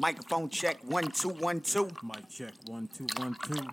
Microphone check one two one two. Mic check one two one two.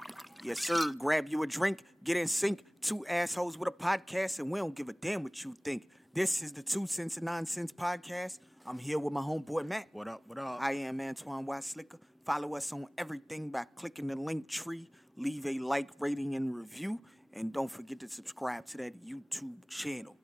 Yes, sir. Grab you a drink, get in sync. Two assholes with a podcast, and we don't give a damn what you think. This is the Two Cents and Nonsense podcast. I'm here with my homeboy Matt. What up? What up? I am Antoine Y. Slicker. Follow us on everything by clicking the link tree. Leave a like, rating, and review. And don't forget to subscribe to that YouTube channel.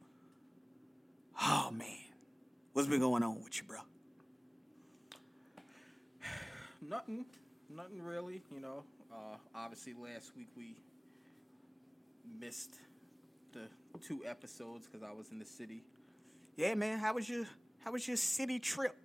Oh, man. What's been going on with you, bro? Nothing. Nothing really. You know. Uh, obviously, last week we missed the two episodes because I was in the city. Yeah, man. How was your How was your city trip?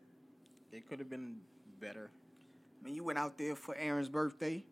It could have been better, I mean, you went out there for Aaron's birthday.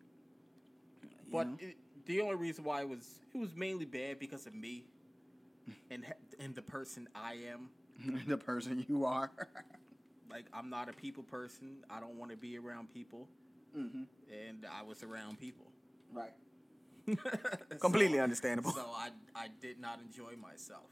But it, the only reason why it was it was mainly bad because of me, and and the person I am. the person you are. Like I'm not a people person. I don't want to be around people, mm-hmm. and I was around people. Right. Completely So- understandable. So I I did not enjoy myself.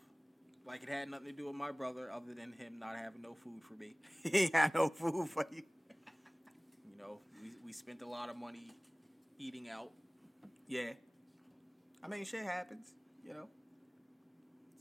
Like it had nothing to do with my brother, other than him not having no food for me. he ain't had no food for you. You know, we we spent a lot of money eating out. Yeah. I mean, shit happens, you know.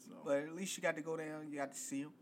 So But at least you got to go down. You got to see him.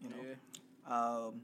You know. yeah, Um.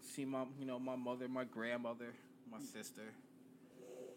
see my you know my mother, my grandmother, my sister.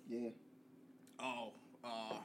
Yeah. Oh, uh,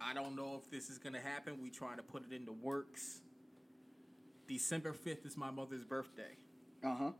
I don't know if this is gonna happen. We trying to put it into works. December fifth is my mother's birthday. Uh huh.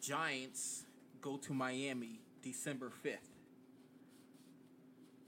Giants go to Miami December 5th.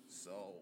So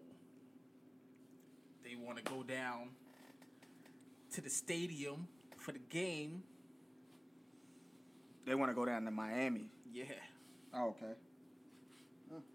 they want to go down to the stadium for the game. They want to go down to Miami. Yeah. Oh, okay.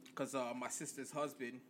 Because uh, my sister's husband,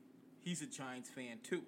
he's a Giants fan too.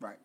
Right.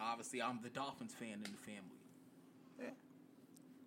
Obviously, I'm the Dolphins fan in the family. Yeah.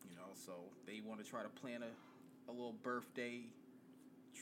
You know, so they want to try to plan a, a little birthday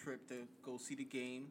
trip to go see the game.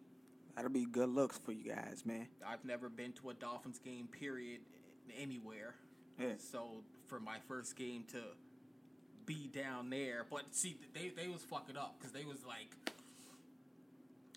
That'll be good looks for you guys, man. I've never been to a Dolphins game, period, anywhere. Yeah. So for my first game to be down there, but see, they they was fucking up because they was like,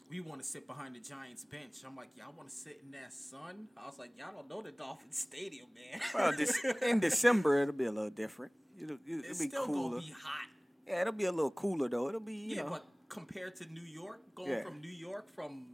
we want to sit behind the Giants bench. I'm like, y'all want to sit in that sun? I was like, y'all don't know the Dolphins stadium, man. Well, this, in December it'll be a little different. It'll, it'll it's be still cooler. gonna be hot. Yeah, it'll be a little cooler though. It'll be you Yeah, know. but compared to New York, going Yeah. from New York from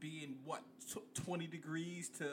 being what tw- 20 degrees to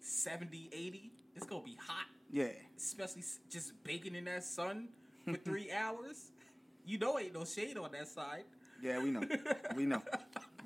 70, 80, it's gonna be hot. yeah. especially just baking in that sun for three hours. You know, ain't no shade on that side. Yeah, we know. we know.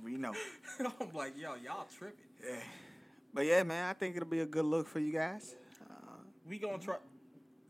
We know. I'm like, yo, y'all tripping. Yeah. But yeah, man, I think it'll be a good look for you guys. Uh, We gonna try.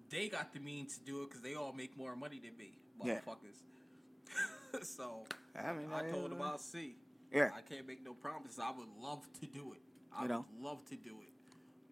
They got the means to do it because they all make more money than me, Yeah. motherfuckers. so I mean, I told uh, them I'll see. Yeah. I can't make no promises. I would love to do it. I You would know. love to do it,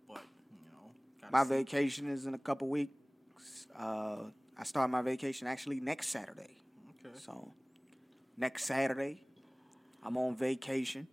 but you know, My see. vacation is in a couple weeks. Uh, I start my vacation actually next Saturday. Okay. So next Saturday, I'm on vacation.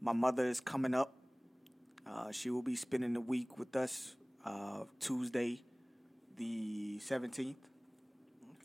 My mother is coming up. Uh, she will be spending the week with us uh, Tuesday, the 17th,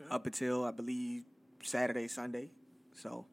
Okay. up until I believe Saturday, Sunday. So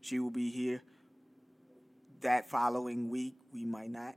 she will be here. That following week, we might not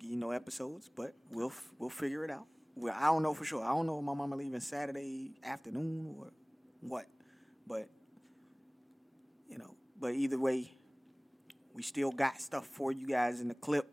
you know episodes, but we'll f- we'll figure it out. Well, I don't know for sure. I don't know if my mama leaving Saturday afternoon or what, but you know. But either way, we still got stuff for you guys in the clip.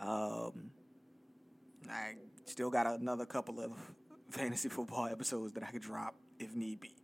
Um, I still got another couple of fantasy football episodes that I could drop if need be.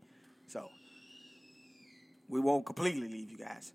So we won't completely leave you guys.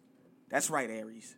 That's right, Aries.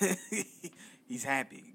He's happy.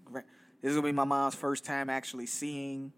This is gonna be my mom's first time actually seeing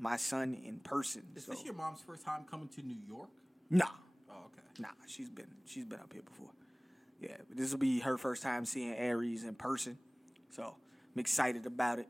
my son in person. Is so- this your mom's first time coming to New York? Nah, Oh, okay. nah. She's been she's been up here before. Yeah, but this will be her first time seeing Aries in person. So I'm excited about it.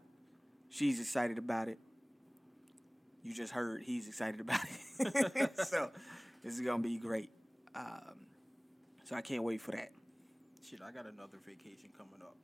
She's excited about it. You just heard he's excited about it. so this is gonna be great. Um, so I can't wait for that. Shit, I got another vacation coming up.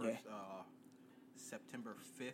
Yeah. First, uh, September 5th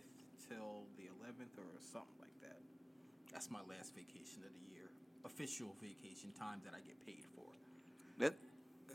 till the 11th or something like that. That's my last vacation of the year. Official vacation time that I get paid for. That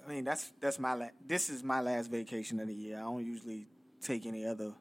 I mean, that's that's my la- this is my last vacation of the year. I don't usually take any other.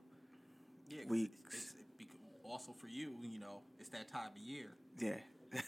Yeah, Weeks. It's, it's bec- also for you, you know, it's that time of year. Yeah,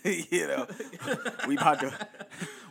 you know, we about to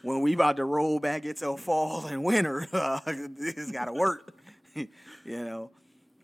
when we about to roll back into fall and winter. Uh, this got to work, you know.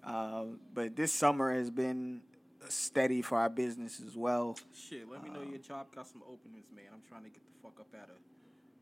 Um, but this summer has been steady for our business as well. Shit, let me know your job got some openings, man. I'm trying to get the fuck up out of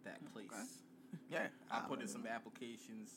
that place. Yeah, I put in some applications.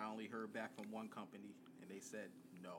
I only heard back from one company, and they said no.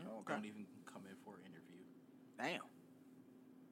Okay. Don't even come in for an interview. Damn,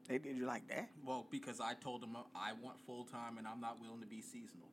they did you like that, Well, because I told them uh, I want full time and I'm not willing to be seasonal.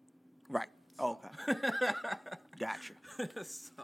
right? Okay, gotcha. so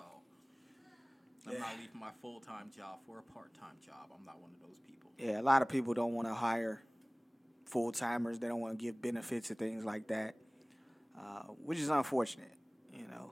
I'm not leaving my full time job for a part time job. I'm not one of those people. Yeah, a lot of people don't want to hire full timers. They don't want to give benefits and things like that, uh, which is unfortunate. You know,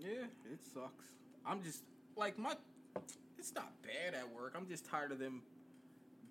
Yeah, it sucks. I'm just like my. It's not bad at work. I'm just tired of them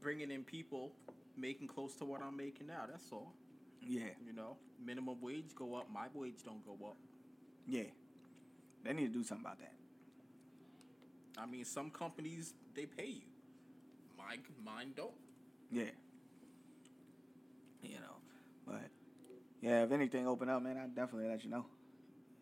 bringing in people making close to what I'm making now. That's all. yeah, You know, minimum wage go up. My wage don't go up. Yeah. They need to do something about that. I mean, some companies they pay you. Mine, mine don't. Yeah. You know, but yeah, if anything open up, man, I'll definitely let you know.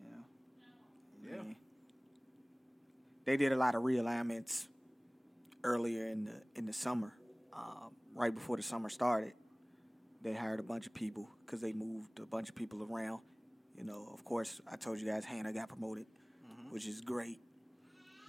You know. Yeah. I mean, They did a lot of realignments earlier in the in the summer, um, right before the summer started. They hired a bunch of people because they moved a bunch of people around. You know, of course, I told you guys Hannah got promoted, which is great.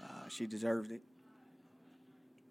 Uh, she deserved it.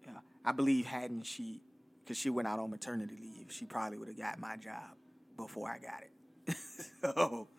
Yeah, I believe hadn't she, because she went out on maternity leave, she probably would have got my job before I got it. so,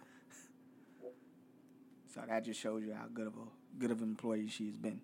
so that just shows you how good of a good of an employee she's been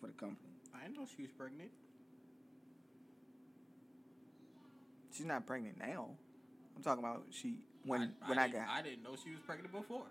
for the company. I didn't know she was pregnant. She's not pregnant now. I'm talking about she when when I, I, got. I didn't know she was pregnant before.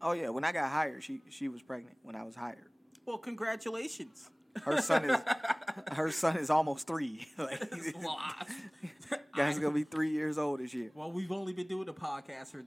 oh yeah, when I got hired, she she was pregnant when I was hired. Well, congratulations. Her son is her son is almost three. like, well, I, guy's gonna be three years old this year. well, we've only been doing the podcast for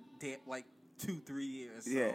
like two, three years. So Yeah.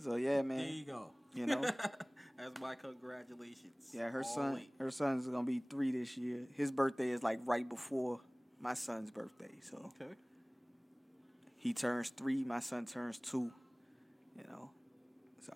So yeah, man. There you go. You know. That's my congratulations. Yeah, her All son late. her son's gonna be three this year. His birthday is like right before my son's birthday. So Okay. He turns three, my son turns two. You know. So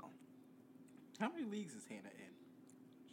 How many leagues is Hannah in?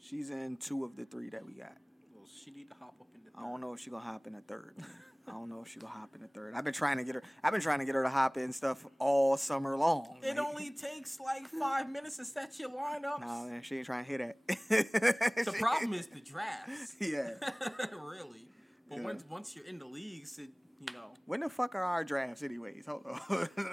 she's in two of the three that we got. Well, she need to hop up in the. I don't know if she gonna hop in a third. I don't know if she gonna hop in a third. I've been trying to get her. I've been trying to get her to hop in stuff all summer long. It Like, only takes like five minutes to set your lineups. No, man, she ain't trying to hit that. the problem is the drafts. Yeah. really. But Yeah. once once you're in the leagues, it you know. When the fuck are our drafts, anyways? Hold on.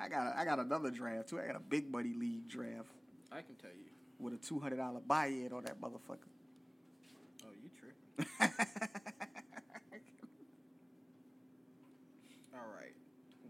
I got I got another draft too. I got a big buddy league draft I can tell you. with a two hundred dollar buy-in on that motherfucker. Oh, you tripping. All right.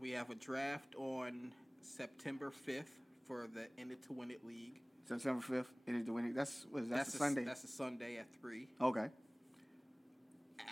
We have a draft on September 5th for the In It to Win It League. September fifth. It is the winning. That's what is that? That's, a, a Sunday. That's a Sunday at 3. okay.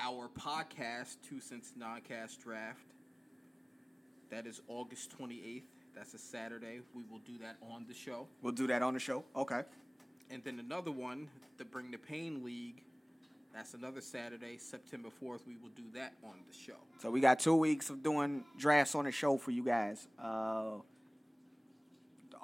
Our podcast, Two Cents Noncast Draft, that is August 28th. That's a Saturday. We will do that on the show. We'll do that on the show. Okay. And then another one, the Bring the Pain League. That's another Saturday, September 4th. We will do that on the show. So we got two weeks of doing drafts on the show for you guys. Uh,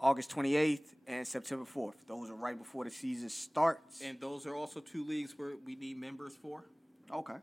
August 28th and September 4th. Those are right before the season starts. And those are also two leagues where we need members for. Okay.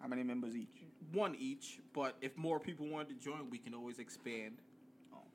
How many members each? One each, but if more people wanted to join, we can always expand.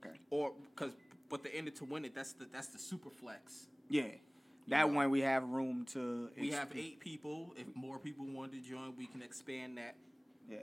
Okay. Or because, but the end it to win it, that's the that's the super flex. Yeah. That know. one we have room to. We have eight people. If more people wanted to join, we can expand that. Yeah.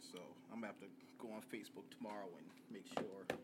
So I'm gonna have to go on Facebook tomorrow and make sure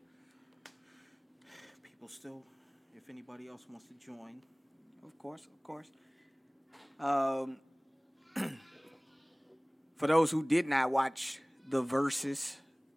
people still, if anybody else wants to join. Of course, of course. Um, for those who did not watch the Verzuz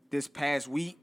this past week,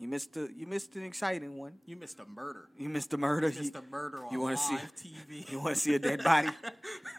you missed the you missed an exciting one. You missed a murder. You missed the murder. You missed a murder on you wanna live see- TV. You want to see a dead body?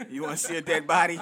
You want to see a dead body?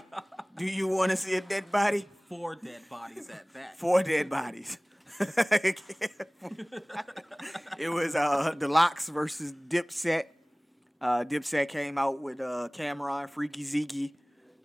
Do you want to see a dead body? Four dead bodies at that. Four dead bodies. it was uh the LOX versus Dipset. Uh, Dipset came out with uh, Cameron, Freekey Zekey,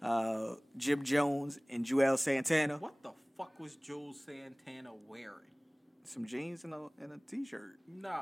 uh, Jim Jones, and Juelz Santana. What the fuck was Juelz Santana wearing? Some jeans and a and a t-shirt. Nah.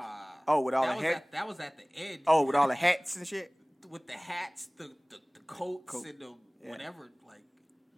Oh, with all that the was hat- at, that was at the edge. Oh, with all the hats and shit. with the hats, the the, the coats, Coat. and the Yeah. whatever. Like,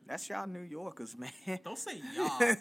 That's y'all New Yorkers, man. don't say y'all. man.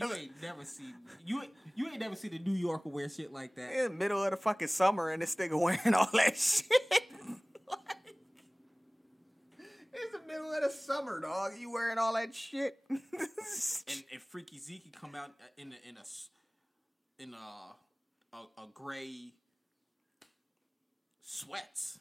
You ain't never seen you you ain't never seen a New Yorker wear shit like that. in the middle of the fucking summer and this nigga wearing all that shit. like, it's the middle of the summer, dog. You wearing all that shit. And if Freaky Zeke come out in a, in a in a a, a gray sweats.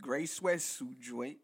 Gray sweatsuit joint.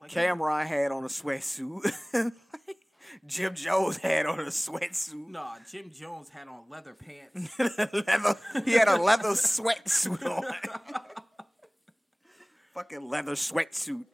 Like, Cameron had on a sweatsuit. Jim Jones had on a sweatsuit. Nah, Jim Jones had on leather pants. leather. He had a leather sweatsuit on. Fucking leather sweatsuit.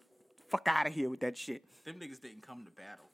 Fuck out of here with that shit. Them niggas didn't come to battle.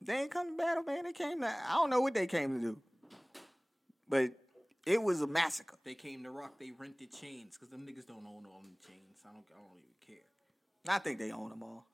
They ain't come to battle, man. They came to. I don't know what they came to do, but it was a massacre. They came to rock. They rented chains because them niggas don't own all them chains. I don't. I don't even care. I think they own them all.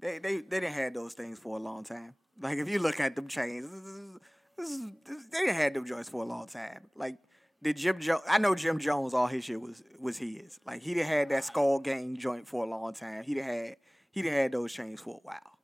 They they they didn't have those things for a long time. Like if you look at them chains, this is, this is, this, they didn't have them joints for a long time. Like did Jim Jones? I know Jim Jones. All his shit was was his. Like he done had that Skull Gang joint for a long time. He had he done had those chains for a while.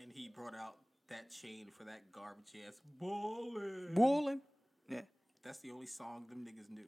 And he brought out that chain for that garbage ass ballin'. Wooling. Yeah. That's the only song them niggas knew.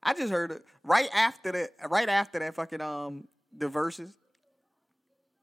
I just heard it right after that. Right after that fucking um the Verzuz.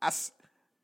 I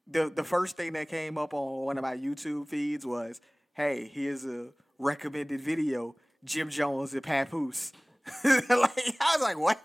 the the first thing that came up on one of my YouTube feeds was, "Hey, here's a recommended video: Jim Jones and Papoose." like I was like, "What?"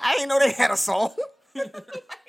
I didn't know they had a song.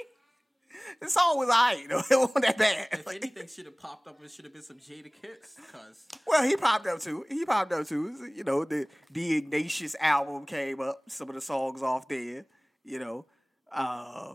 the song was alright though. It wasn't that bad. If Like, anything should have popped up, it should have been some Jadakiss. Cause Well, he popped up too. He popped up too. You know, the the Ignatius album came up. Some of the songs off there. You know, uh,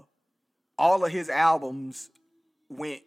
all of his albums went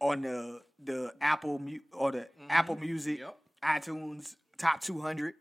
on the the Apple Mu- or the Apple Music, Yep. iTunes top two hundred.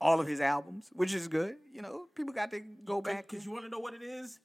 All of his albums, which is good. You know, people got to go back. Cause you want to know what it is?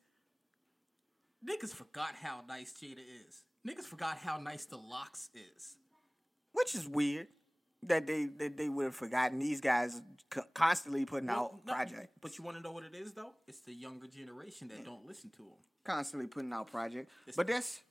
Niggas forgot how nice Jada is. Niggas forgot how nice the LOX is. which is weird that they that they would have forgotten. These guys constantly putting out No, projects. But you want to know what it is though? It's the younger generation that don't listen to them. constantly putting out project. But that's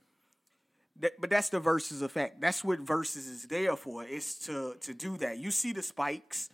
that, but that's the Verzuz effect. That's what Verzuz is there for. It's to to do that. You see the spikes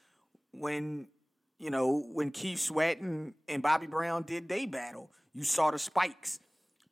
when you know when Keith Sweat and, and Bobby Brown did they battle. You saw the spikes.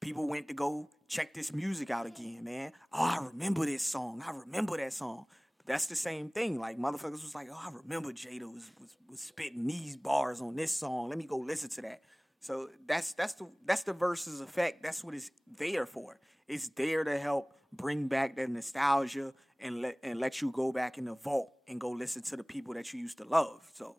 People went to go check this music out again, man. Oh, I remember this song. I remember that song. That's the same thing. Like motherfuckers was like, oh, I remember Jada was, was was spitting these bars on this song. Let me go listen to that. So that's that's the that's the Verzuz effect. That's what it's there for. It's there to help bring back that nostalgia and let and let you go back in the vault and go listen to the people that you used to love. So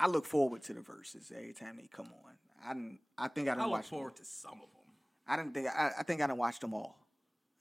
I look forward to the Verzuz every time they come on. I didn't. I think I I didn't look watch. them. forward to some of them. I didn't think. I, I think I didn't watch them all.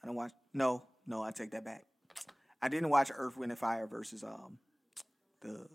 I didn't watch. No, no, I take that back. I didn't watch Earth, Wind, and Fire versus um the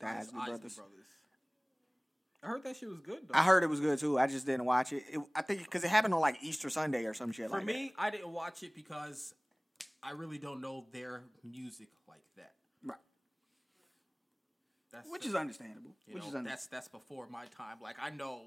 the Isley Brothers. I heard that shit was good though. I heard it was good too. I just didn't watch it. it I think because it happened on like Easter Sunday or some shit like that. For like me, I didn't watch it because I really don't know their music like that. that. Right. That's Which the- is understandable. Which know, is under- that's that's before my time. Like I know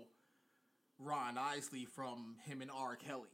Ron Isley from him and R. Kelly.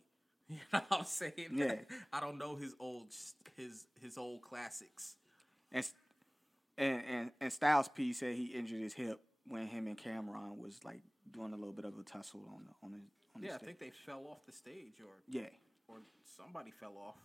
You know what I'm saying? Yeah. I don't know his old his his old classics. and and and and Styles P said he injured his hip when him and Cameron was like doing a little bit of a tussle on the on the on the Yeah, I think they fell off the stage or yeah. or somebody fell off.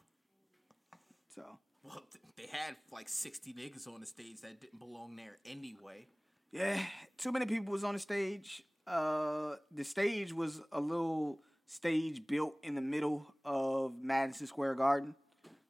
So Well, they had like 60 niggas on the stage that didn't belong there anyway. yeah, too many people was on the stage. Uh, the stage was a little stage built in the middle of Madison Square Garden,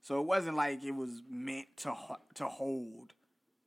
so it wasn't like it was meant to to hold,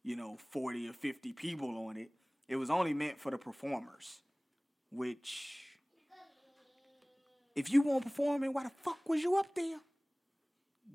you know, forty or fifty people on it. It was only meant for the performers, which If you weren't performing, why the fuck was you up there?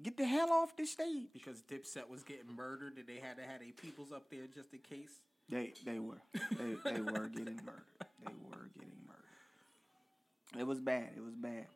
Get the hell off this stage. Because Dipset was getting murdered and they had to have a peoples up there just in case. They they were they they were getting murdered. They were getting murdered. It was bad. It was bad.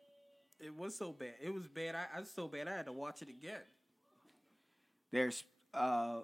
It was so bad. It was bad. I, I was so bad I had to watch it again. There's uh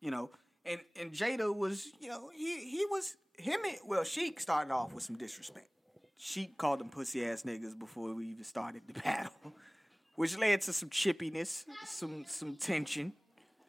you know and and Jada was you know he he was him and well Sheek started off with some disrespect. Sheek called them pussy ass niggas before we even started the battle, which led to some chippiness, some some tension.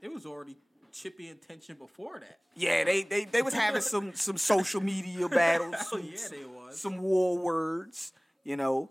It was already chippy intention before that. Yeah, they they, they was having some some social media battles. Oh some, yeah, they was. some war words. You know,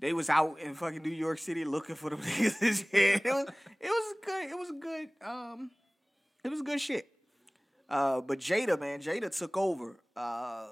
they was out in fucking New York City looking for them niggas. It was it was good. It was good. Um, it was good shit. Uh, but Jada, man, Jada took over. Uh,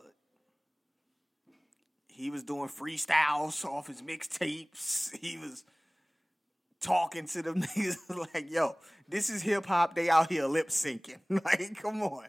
he was doing freestyles off his mixtapes. He was talking to them niggas like, "Yo, this is hip hop. They out here lip syncing. like, come on."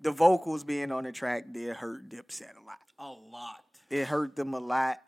The vocals being on the track did hurt Dipset a lot a lot. it hurt them a lot.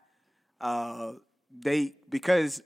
Uh, they because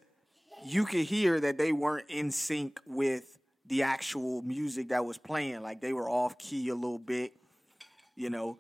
you could hear that they weren't in sync with the actual music that was playing. Like they were off key a little bit, you know.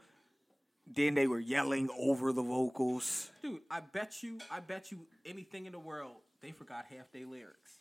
Then they were yelling over the vocals. Dude, I bet you, I bet you anything in the world, they forgot half their lyrics.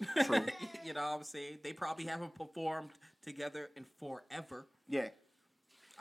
True. you know what I'm saying? They probably haven't performed together in forever. yeah.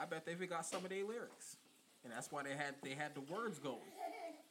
I bet they forgot some of their lyrics. And that's why they had they had the words going.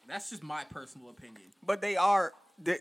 That's just my personal opinion. But they are the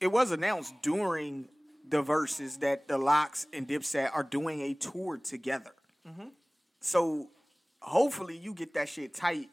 it was announced during the Verzuz that the LOX and Dipset are doing a tour together. Mm-hmm. So hopefully you get that shit tight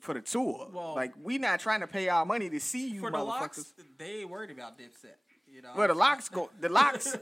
for the tour. Well- like we not trying to pay our money to see you For the motherfuckers. LOX, they ain't worried about Dipset. You know, Well, the LOX go. The LOX,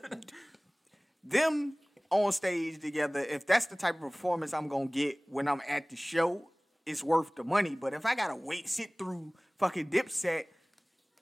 them on stage together. If that's the type of performance I'm gonna get when I'm at the show, it's worth the money. But if I gotta wait, sit through fucking Dipset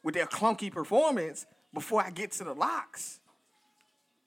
with their clunky performance before I get to the LOX,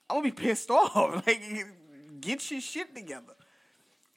I'm gonna be pissed off. Like, get your shit together.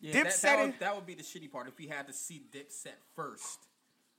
Yeah, that, Dipset that, would, that would be the shitty part if we had to see Dipset first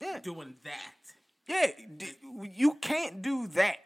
Yeah, doing that. yeah. d- You can't do that.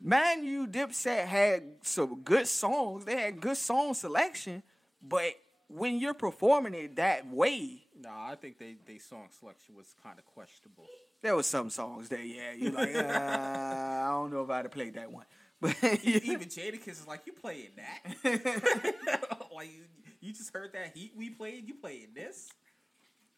Man, you Dipset had some good songs. They had good song selection, but when you're performing it that way, Nah, I think they, they song selection was kind of questionable. there was some songs that yeah, you're like, uh, I don't know if I'd have played that one. But Even Jadakiss is like, you playing that? like you, just heard that heat we played. You playing this?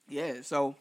yeah, so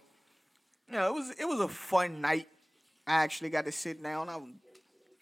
you know, it was it was a fun night. I actually got to sit down. I was,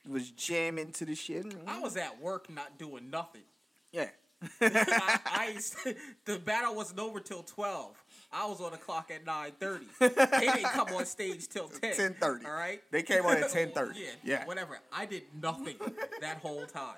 was jamming to the shit. I was at work, not doing nothing. yeah. I, I the battle wasn't over till twelve. I was on the clock at nine thirty. They didn't come on stage till ten. 10:30. All right. They came on at 10:30. yeah. Yeah. Whatever. I did nothing that whole time.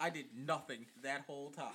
I did nothing that whole time.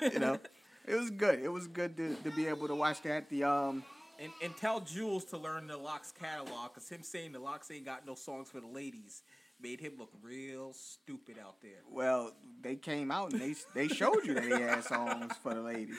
You know, it was good. It was good to, to be able to watch that. The um, And, and tell Juelz to learn the LOX catalog, cause him saying the LOX ain't got no songs for the ladies made him look real stupid out there. well, they came out and they they showed you that he had songs for the ladies.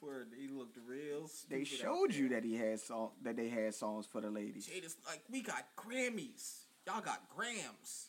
Where he looked real stupid. They out showed there. you that he had song that they had songs for the ladies. Jada's like, we got Grammys. Y'all got grams.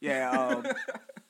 Yeah, um,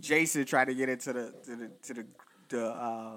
Jason tried to get into the to the to the the, uh,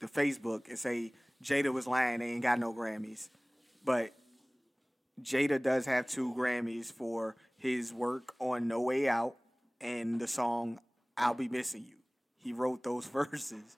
the Facebook and say Jada was lying. They ain't got no Grammys, but Jada does have two Grammys for his work on No Way Out and the song "I'll Be Missing You." He wrote those verses.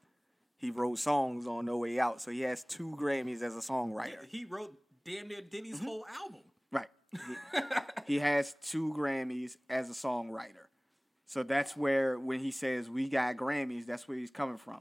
He wrote songs on No Way Out, so he has two Grammys as a songwriter. He wrote damn near Diddy's Mm-hmm. whole album. Right. He, he has two Grammys as a songwriter. So that's where when he says we got Grammys, that's where he's coming from.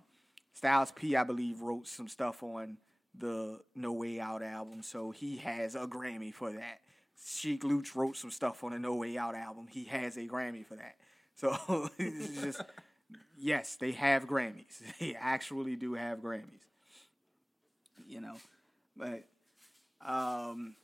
Styles P, I believe, wrote some stuff on the No Way Out album, so he has a Grammy for that. Sheek Louch wrote some stuff on the No Way Out album. He has a Grammy for that. So it's just yes, they have Grammys. They actually do have Grammys. You know, but um,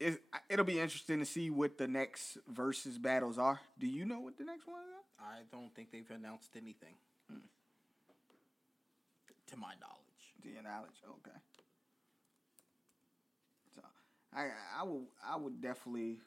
it, it'll be interesting to see what the next Verzuz battles are. Do you know what the next one is? I don't think they've announced anything. To my knowledge. To your knowledge, okay. So I I would I would definitely.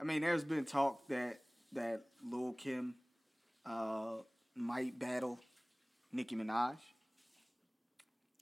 I mean, there's been talk that that Lil Kim uh, might battle Nicki Minaj,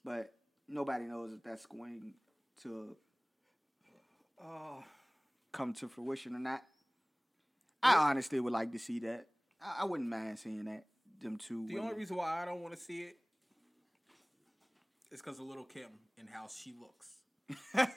but nobody knows if that's going to uh, come to fruition or not. I honestly would like to see that. I, I wouldn't mind seeing that. Them two. The women. only reason why I don't want to see it is because of Little Kim and how she looks.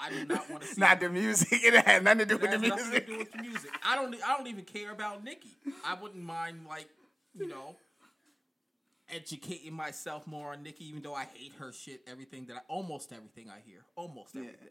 I do not want to see. Not the music. It had nothing to do It with the nothing music. to do with the music. I don't. I don't even care about Nicki. I wouldn't mind like you know educating myself more on Nicki, even though I hate her shit. Everything that I almost everything I hear, almost Yeah. everything.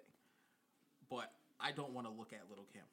But I don't want to look at Little Kim.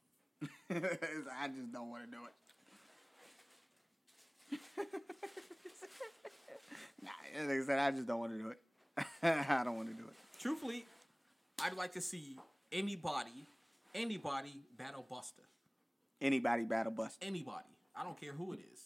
I just don't want to do it. nah, like I said, I just don't want to do it. I don't want to do it. Truthfully, I'd like to see anybody, anybody battle Busta. Anybody battle bust. Anybody. I don't care who it is.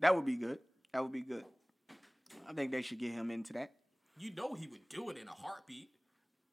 That would be good. That would be good. I think they should get him into that. You know he would do it in a heartbeat.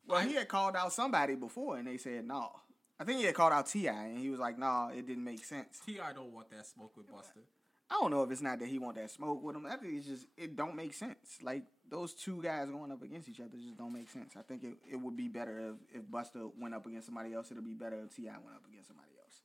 Well, he had called out somebody before, and they said no. I think he had called out T.I., and he was like, "No, it didn't make sense." T.I. don't want that smoke with Busta. I don't know if it's not that he want that smoke with him. I think it's just it don't make sense. Like those two guys going up against each other just don't make sense. I think it, it would be better if, if Busta went up against somebody else. It'll be better if T.I. went up against somebody else.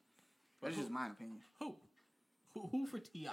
That's who- just my opinion. Who? Who, who for T.I.?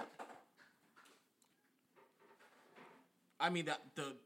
I mean the the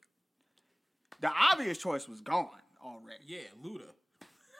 The obvious choice was gone already. yeah Luda.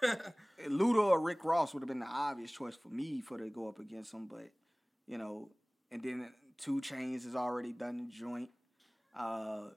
Luda or Rick Ross would have been the obvious choice for me for to go up against him, but you know, and then 2 Chainz has already done the joint. Uh,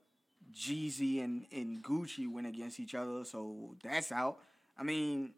Jeezy and, and Gucci went against each other, so that's out. I mean,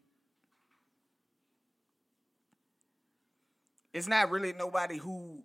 it's not really nobody who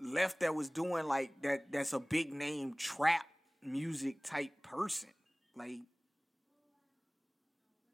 left that was doing like that. That's a big name trap music type person, like.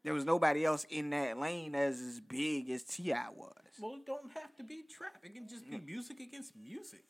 There was nobody else in that lane as as big as T.I. was. Well, it don't have to be trap. It can just be mm. music against music.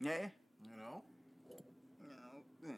Yeah, You know. you know.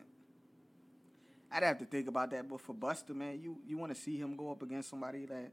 I'd have to think about that, but for Busta, man, you you want to see him go up against somebody that,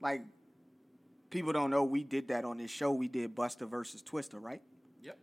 like, people don't know we did that on this show. We did Busta versus Twista, right? Yep.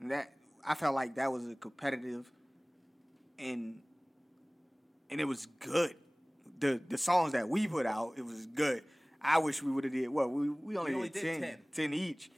And that I felt like that was a competitive, and and it was good. The the songs that we put out, it was good. I wish we would have did what we we only, only did, did 10, 10. 10 each.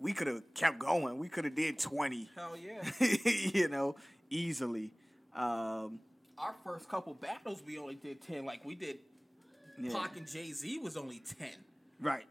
We could have kept going. We could have did twenty. Hell yeah. you know, easily. Um, Our first couple battles, we only did ten. Like we did. yeah. Pac and Jay Z was only ten. Right.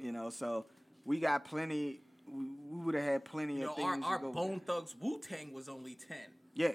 You know, so we got plenty. We, we would have had plenty You of our, things. our to go Bone Thugs Wu Tang was only ten, Yeah.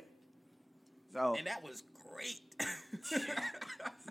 So and that was great.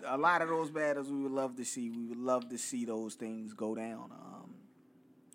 a lot of those battles we would love to see. We would love to see those things go down. Um,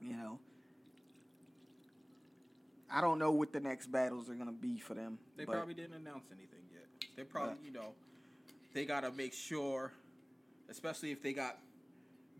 you know, I don't know what the next battles are gonna be for them. They probably didn't announce anything yet. They probably, you know, they gotta make sure, especially if they got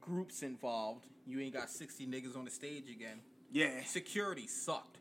groups involved. You ain't got sixty niggas on the stage again. Yeah, Security sucked.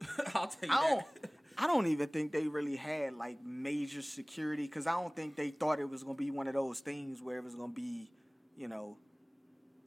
I'll tell you I don't. that. I don't even think they really had like major security because I don't think they thought it was gonna be one of those things where it was gonna be, you know,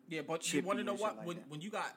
Yeah, but you want to know what? like when that. when you got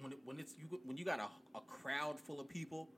when it, when it's you when you got a, a crowd full of people.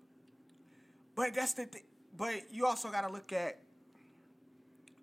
But that's the thing. But you also got to look at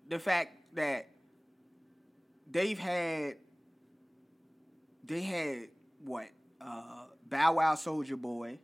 the fact that they've had they had what uh, Bow Wow Soulja Boy,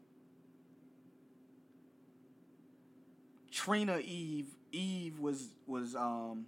Trina Eve. Eve was was um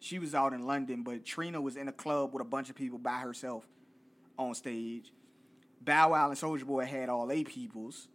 she was out in London, but Trina was in a club with a bunch of people by herself on stage. Bow Wow and Soulja Boy had all they peoples.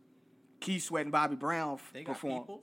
Keith Sweat and Bobby Brown They got performed.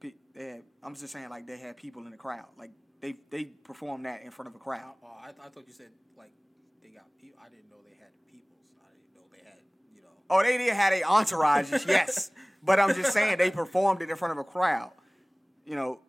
Pe- had- I'm just saying, like they had people in the crowd. Like they they performed that in front of a crowd. Oh, I, I thought you said like they got people. I didn't know they had peoples. I didn't know they had you know. Oh, they did have a entourages, yes. But I'm just saying they performed it in front of a crowd. You know,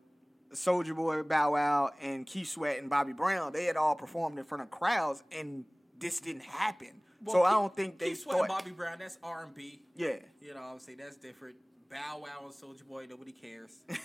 Soulja Boy, Bow Wow, and Keith Sweat and Bobby Brown, they had all performed in front of crowds, and this didn't happen. so I don't think they Keith Sweat and. Bobby Brown. That's R and B. Yeah, You know, obviously that's different. Bow Wow and Soulja Boy, nobody cares. and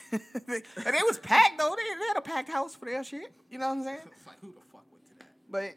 it was packed though. They, they had a packed house for their shit. You know what I'm saying? it's like who the fuck went to that? But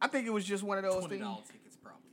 I think it was just one of those things. tickets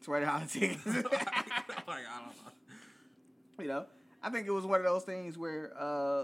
Twenty dollar tickets. like I don't know. you know, I think it was one of those things where uh,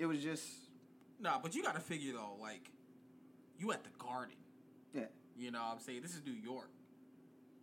it was just Nah, but you got to figure though, like you at the Garden. yeah. You know, what I'm saying this is New York.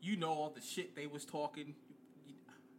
You know all the shit they was talking.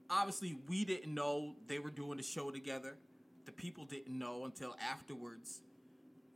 Obviously, we didn't know they were doing the show together. The people didn't know until afterwards.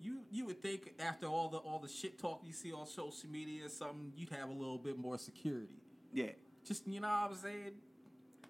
You you would think after all the all the shit talk you see on social media or something, you'd have a little bit more security. Yeah. Just you know what I'm saying?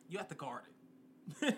You at the garden. they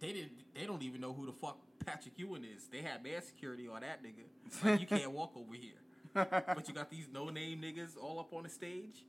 they didn't they don't even know who the fuck Patrick Ewing is. They had bad security on that nigga. Like you can't walk over here. But you got these no name niggas all up on the stage.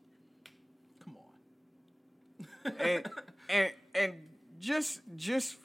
Come on. and and and just just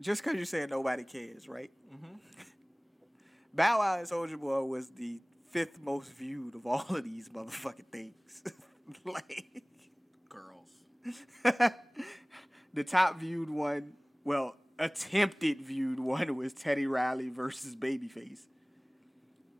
just because you said nobody cares, right? Mhm. Bow Wow and Soulja Boy was the fifth most viewed of all of these motherfucking things. like Girls. the top viewed one, well, attempted viewed one was Teddy Riley versus Babyface.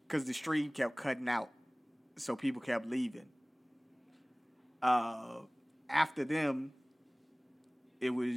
Because the stream kept cutting out, so people kept leaving. Uh, after them, it was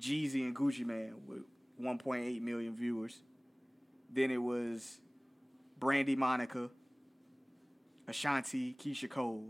Jeezy and Gucci Mane with 1.8 million viewers. Then it was Brandy Monica, Ashanti, Keyshia Cole.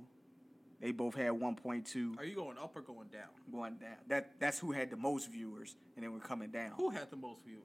They both had 1.2 Are you going up or going down? going down. That that's who had the most viewers, and then we're coming down. Who had the most viewers?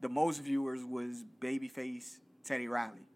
The most viewers was Babyface, Teddy Riley,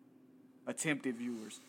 attempted viewers,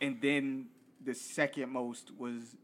and then the second most was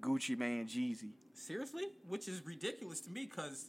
Gucci Mane, Jeezy. Seriously? Which is ridiculous to me because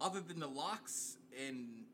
other than the locks and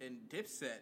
and Dipset,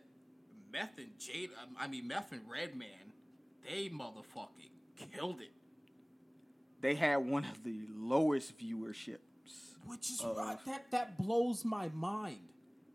Meth and Jade, um, I mean Meth and Redman, they motherfucking killed it. They had one of the lowest viewerships. Which is Of- right, that that blows my mind.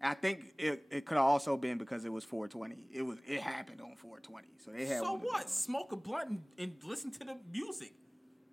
I think it, it could have also been because it was 420. It was it happened on 420, so they had. So what? Smoke a blunt and, and listen to the music.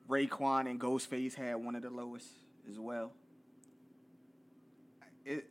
Raekwon and Ghostface had one of the lowest as well. It,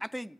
I think,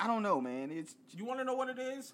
I don't know, man. It's You want to know what it is?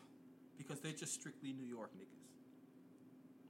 Because they're just strictly New York niggas.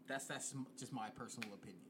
That's that's just my personal opinion.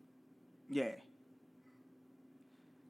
yeah.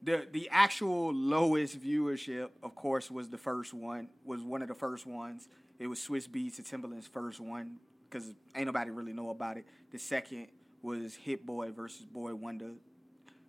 The the actual lowest viewership, of course, was the first one. Was one of the first ones. It was Swizz Beatz and Timbaland's first one because ain't nobody really know about it. The second was Hit Boy versus Boy Wonder.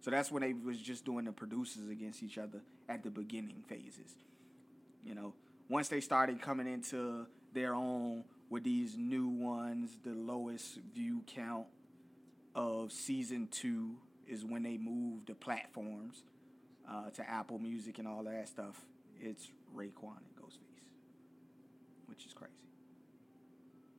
So that's when they was just doing the producers against each other at the beginning phases. You know, once they started coming into their own with these new ones, the lowest view count of season two is when they moved the platforms uh, to Apple Music and all that stuff. It's Raekwon and Ghostface, which is crazy.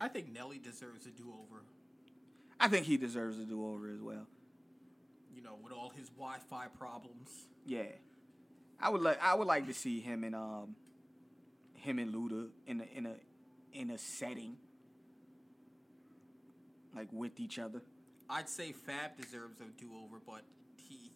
I think Nelly deserves a do over. I think he deserves a do over as well. You know, with all his Wi-Fi problems. Yeah, I would like I would like to see him and um him and Luda in a in a in a setting like with each other. I'd say Fab deserves a do over, but he,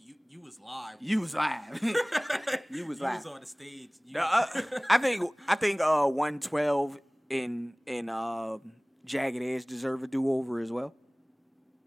you, you was live. You was live. You was You live. was on the stage. You, No, uh, I think I think uh, one twelve in in um, Jagged Edge deserve a do over as well.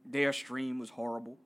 Their stream was horrible.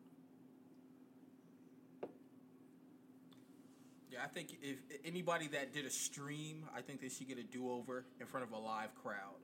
yeah, I think if anybody that did a stream, I think they should get a do over in front of a live crowd.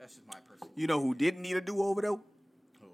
That's just my personal. You know who didn't need a do over though? Who?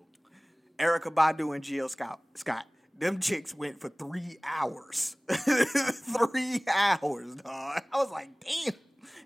Erykah Badu and Jill Scott. Scott. Them chicks went for three hours. three hours, dog. I was like, damn.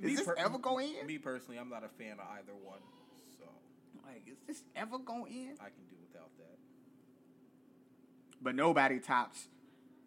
Is Me this per- ever going in? Me personally, I'm not a fan of either one, Like, is this ever going in? I can do without that. But nobody tops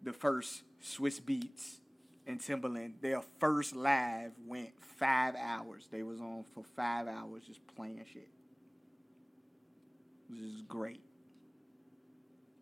the first Swizz Beatz and Timbaland. Their first live went five hours. They was on for five hours just playing shit. Which is great.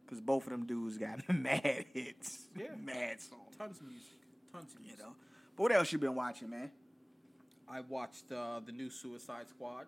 Cause both of them dudes got mad hits. Yeah. Mad songs. Tons of music, tons of You know. But what else you been watching, man? I watched uh, the new Suicide Squad.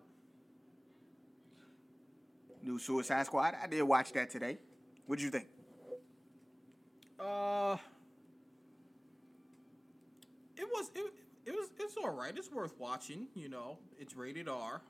New Suicide Squad. I did watch that today. What'd you think? Uh, it was it, it was it's all right. It's worth watching. You know, it's rated R.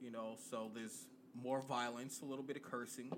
You know, so there's more violence, a little bit of cursing.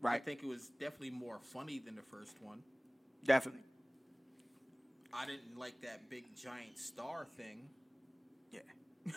Right. I think it was definitely more funny than the first one. Definitely. I didn't like that big giant star thing. Yeah.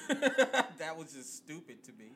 that was just stupid to me.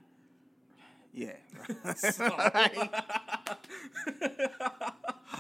Yeah.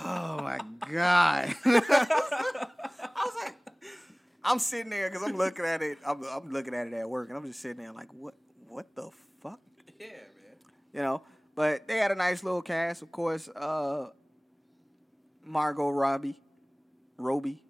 Oh my god. I was like, I'm sitting there because I'm looking at it. I'm, I'm looking at it at work, and I'm just sitting there like, what? What the fuck? yeah, man. You know. But they had a nice little cast, of course. Uh, Margot Robbie, Robbie,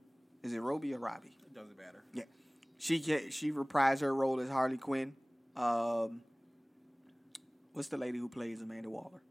is it Robbie or Robbie? It doesn't matter. Yeah, she she reprised her role as Harley Quinn. Um, what's the lady who plays Amanda Waller?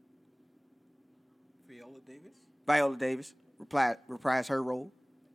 Viola Davis. Viola Davis repli- reprised her role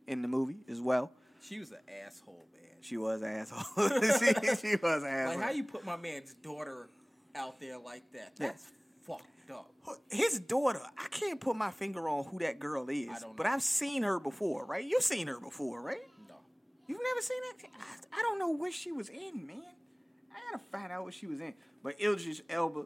in the movie as well. She was an asshole, man. She was an asshole. she, she was an asshole. Like how you put my man's daughter out there like that? Yeah. That's fucked up. His daughter, I can't put my finger on who that girl is, but. I've seen her before, right? You've seen her before, right? No. You've never seen that? I, I don't know what she was in, man. I gotta find out what she was in. But Idris Elba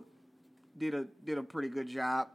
did a did a pretty good job.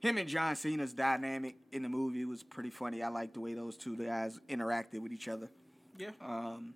Him and John Cena's dynamic in the movie was pretty funny. I like the way those two guys interacted with each other. Yeah. Um,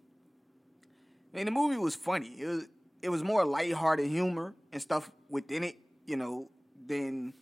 I mean, the movie was funny. It was it was more lighthearted humor and stuff within it, you know, than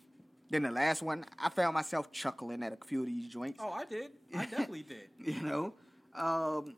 than the last one. I found myself chuckling at a few of these joints. oh, I did. I definitely did. You know, um,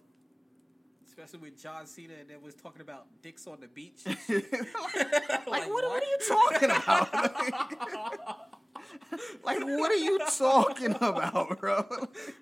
Especially with John Cena that was talking about dicks on the beach. like, Like, what, what what? are you talking about? like, what are you talking about, bro?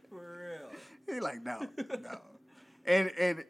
For real. He like, no, no. And and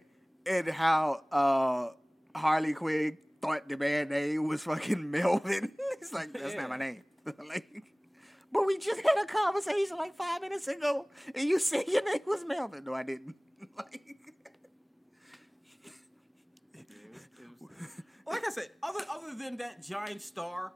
and how uh Harley Quinn thought the man name was fucking Melvin. He's like, that's not my name. like but we just had a conversation like five minutes ago, and you said your name was Melvin. No, I didn't. like, It was- it was- like I said, other other than that giant star,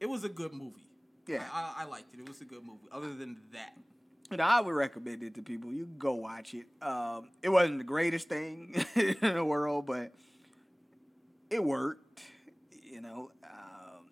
it was a good movie. Yeah. I, I, I liked it. It was a good movie. Other than that, know, I would recommend it to people. You go watch it. Um, it wasn't the greatest thing in the world, but it worked. You know, um,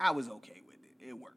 I was okay with it. It worked.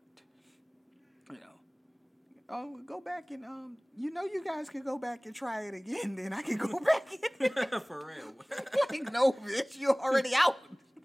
You. Oh, go back and um, you know, you guys can go back and try it again. Then I can go back in. for real. like, no, bitch, you're already out.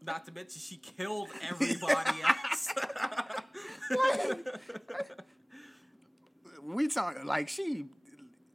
Not to mention she killed everybody else. We talk like she,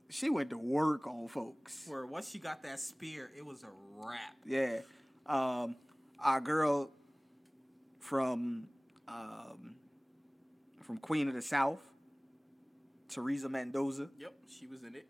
she went to work on folks. Where once she got that spear, it was a wrap. Yeah. Um, our girl from um, from Queen of the South, Teresa Mendoza. Yep, she was in it.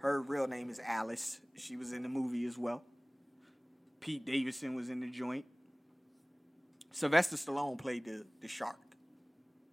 Her real name is Alice. She was in the movie as well. Pete Davidson was in the joint. Sylvester Stallone played the the shark.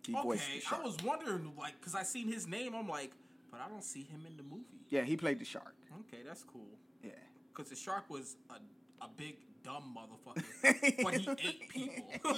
He Okay, the I was wondering, like, because I seen his name, I'm like, but I don't see him in the movie. Yeah, he played the shark. Okay, that's cool. Yeah. Because the shark was a, a big, dumb motherfucker, but he ate people.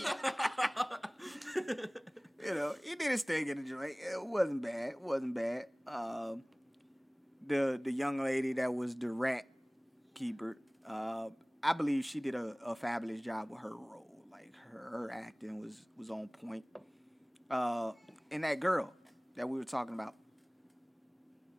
you know, he did his thing in the joint. It wasn't bad. It wasn't bad. Um, the the young lady that was the rat keeper, uh, I believe she did a, a fabulous job with her role. Like her, her acting was was on point. Uh, and that girl that we were talking about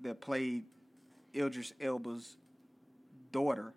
that played Idris Elba's daughter.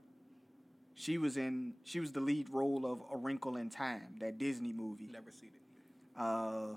She was in. She was the lead role of A Wrinkle in Time, that Disney movie. Never seen it. Uh,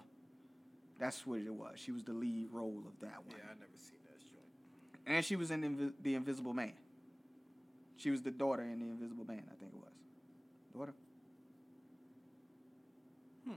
that's what it was. She was the lead role of that one, Yeah, I never seen that joint. and she was in Invi- the Invisible Man. She was the daughter in the Invisible Man, I think it was. Daughter. Hmm.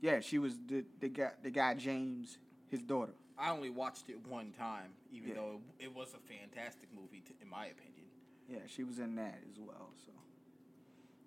Yeah, she was the the guy the guy James, his daughter. I only watched it one time, even Yeah. though it, it was a fantastic movie, to, in my opinion. Yeah, she was in that as well. So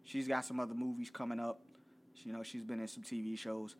she's got some other movies coming up. She, you know, she's been in some TV shows.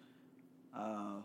Uh,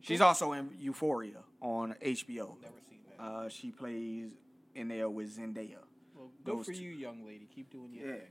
she's also in Euphoria on HBO. Never seen that. Uh, she plays in there with Zendaya. well, good those for two- you, young lady. Keep doing your Yeah. thing.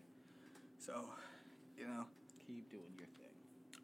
So, you know, Keep doing your thing.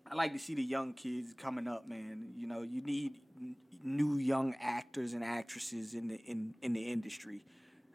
I like to see the young kids coming up, man. You know, you need n- new young actors and actresses in the in in the industry.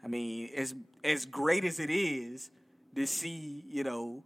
I mean, as as great as it is to see, you know,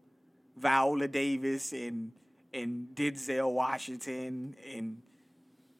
Viola Davis and and Denzel Washington and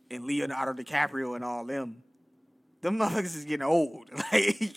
and Leonardo DiCaprio and all them. Them motherfuckers is getting old. Like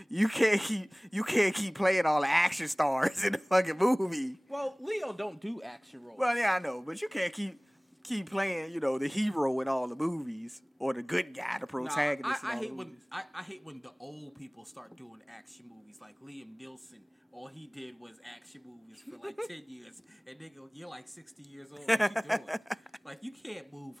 you can't keep you can't keep playing all the action stars in the fucking movie. Well, Leo don't do action roles. Well, yeah, I know, but you can't keep keep playing, you know, the hero in all the movies or the good guy, the Nah, protagonist. I, I all hate when. I, I hate when the old people start doing action movies like Liam Neeson. All he did was action movies for like ten years, and nigga, you're like sixty years old. What you doing? like you can't move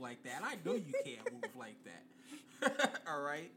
like that. I know you can't move like that. all right.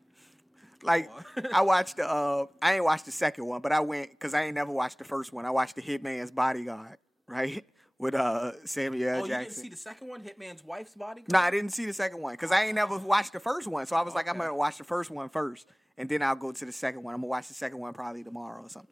like. I watched the uh I ain't watched the second one, but I went because I ain't never watched the first one. I watched the Hitman's Bodyguard, right? With uh Samuel L. Oh, you didn't Jackson. see the second one, Hitman's Wife's Bodyguard? No, I didn't see the second one because I ain't never watched the first one. So I was like, I'm gonna watch the first one first, and then I'll go to the second one. I'm gonna watch the second one probably tomorrow or something.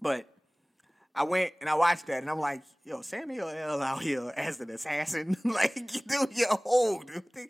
But I went and I watched that, and I'm like, yo, Samuel L. out here as an assassin, like, dude, you're old. Dude.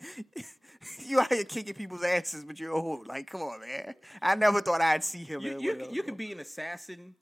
you out here kicking people's asses, but you're old. Like, come on, man. I never thought I'd see him. You you, you can be an assassin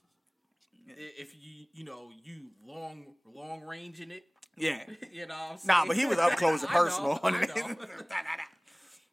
if you you know you long long range in it. yeah. You know. What I'm Nah, but he was up close and I know, personal on it.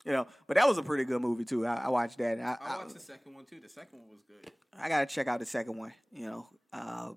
You know, but that was a pretty good movie too. I, I watched that. I, I I- watched the second one too. The second one was good. I gotta check out the second one, you know. Uh,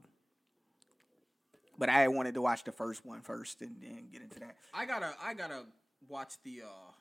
but I wanted to watch the first one first and then get into that. I gotta I gotta watch the uh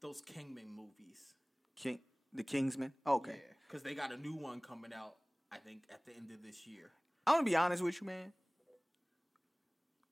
those Kingman movies. King, the Kingsman. Okay, because they got a new one coming out. I think at the end of this year. I'm gonna be honest with you, man.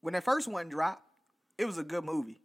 When that first one dropped, it was a good movie.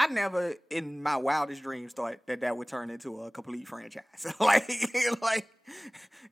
I never, in my wildest dreams, thought that that would turn into a complete franchise. like, like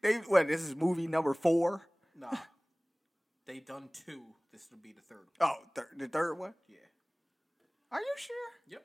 they. What? This is movie number four. Nah, they done two. This will be the third. Oh, thir- the third one. Yeah. Are you sure? Yep.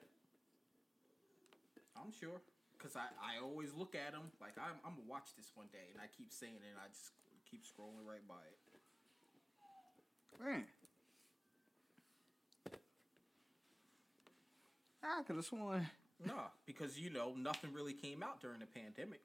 I'm sure. Cause I, I always look at them like I'm I'm gonna watch this one day, and I keep saying it, and I just keep scrolling right by it. Man. I could have sworn. No, because you know nothing really came out during the pandemic,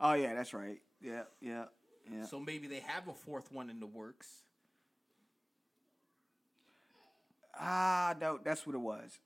Oh yeah, that's right. Yeah, yeah, yeah. so maybe they have a fourth one in the works. Ah, no, that's what it was.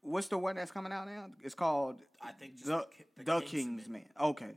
What's the one that's coming out now? It's called I think just the Ki- the, Kingsman. Kingsman. Okay,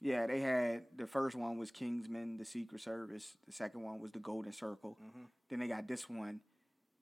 yeah, they had the first one was Kingsman, the Secret Service. The second one was the Golden Circle. Mm-hmm. Then they got this one.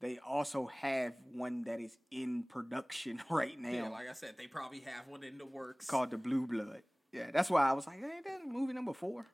They also have one that is in production right now. Yeah, like I said, they probably have one in the works. called the Blue Blood. Yeah, that's why I was like, hey, that movie number four.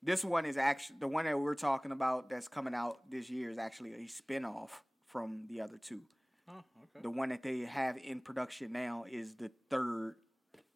This one is actually the one that we're talking about that's coming out this year is actually a spin-off from the other two. Oh, okay. The one that they have in production now is the third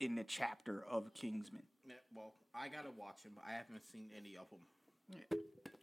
in the chapter of Kingsman. Yeah, well, I gotta watch them. But I haven't seen any of them.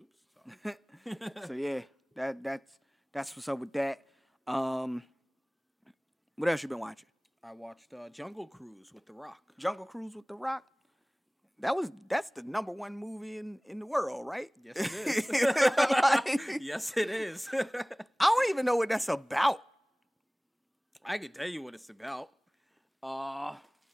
Oops. Sorry. so yeah, that that's that's what's up with that. Um, what else you been watching? I watched uh, Jungle Cruise with The Rock. Jungle Cruise with The Rock. That was that's the number one movie in in the world, right? Yes, it is. Like, yes, it is. I don't even know what that's about. I can tell you what it's about. Uh,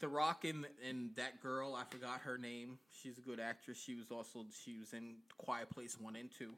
the Rock and and that girl, I forgot her name. She's a good actress. She was also she was in Quiet Place One and Two.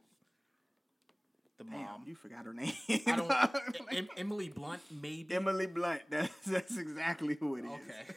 The Damn, mom. you forgot her name. I don't. em- Emily Blunt, maybe. Emily Blunt. That's that's exactly who it is.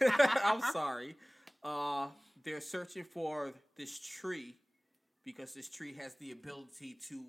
Okay, I'm sorry. Uh, they're searching for this tree because this tree has the ability to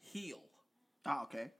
heal, Oh, okay.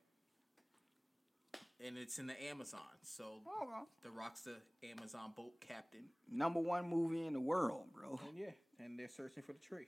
And it's in the Amazon. So Oh, the Rock's the Amazon boat captain. Number one movie in the world, bro. And yeah, and they're searching for the tree.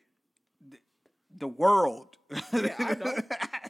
The world. Yeah, I know.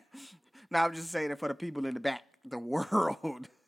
now I'm just saying it for the people in the back. The world.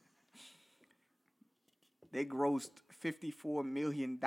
They grossed $54 million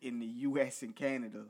in the US and Canada,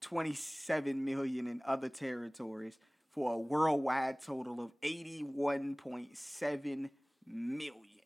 27 million in other territories for a worldwide total of 81.7 million.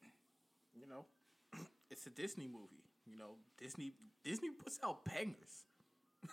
You know, it's a Disney movie. You know, Disney Disney puts out bangers.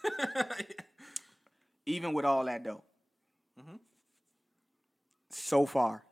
Even with all that though, Mhm. so far,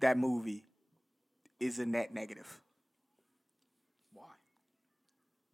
that movie is a net negative.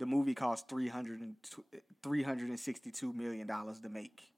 The movie cost 300 $362 million to make.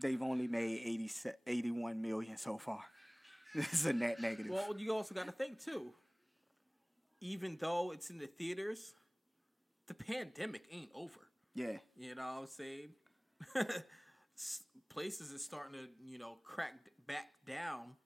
They've only made 80, 81 million so far. This is a net negative. Well, you also got to think too. Even though it's in the theaters, the pandemic ain't over. yeah. You know what I'm saying? Places are starting to, you know, crack back down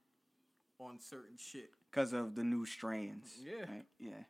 on certain shit. because of the new strands. Yeah. right? yeah.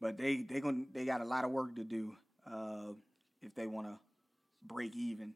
But they they going they got a lot of work to do uh, if they want to break even.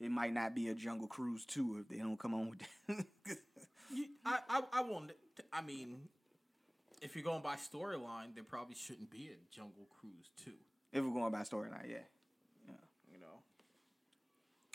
It might not be a Jungle Cruise two if they don't come on with that. I, I, I won't. I mean, if you're going by storyline, there probably shouldn't be a Jungle Cruise two. if we're going by storyline, yeah. You know,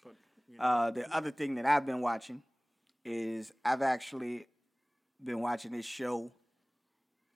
but you know, Uh, the other thing that I've been watching is I've actually been watching this show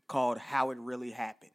called How It Really Happened.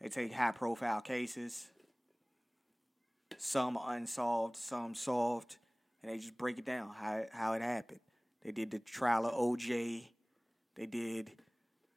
They take high profile cases, some unsolved, some solved, and they just break it down how how it happened. They did the trial of OJ. They did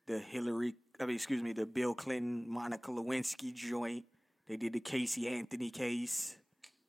the Hillary, I mean, excuse me, the Bill Clinton, Monica Lewinsky joint. They did the Casey Anthony case.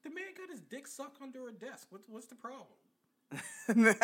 the man got his dick sucked under a desk. What's what's the problem?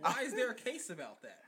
Why is there a case about that?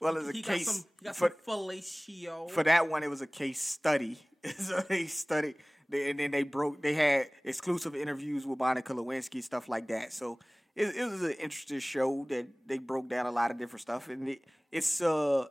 Well, it's a he case got some, he got for, some fellatio. for that one. It was a case study. so they studied, they, and then they broke. They had exclusive interviews with Monica Lewinsky, stuff like that. So it, it was an interesting show that they broke down a lot of different stuff, and it, it's uh,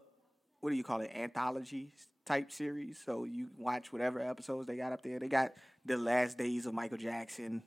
what do you call it? Anthology type series. So you watch whatever episodes they got up there. They got the last days of Michael Jackson.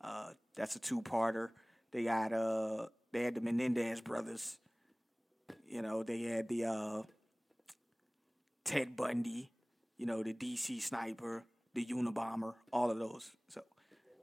Uh, that's a two parter. They got uh, they had the Menendez brothers. You know, they had the uh, Ted Bundy, you know, the DC sniper, the Unabomber, all of those. So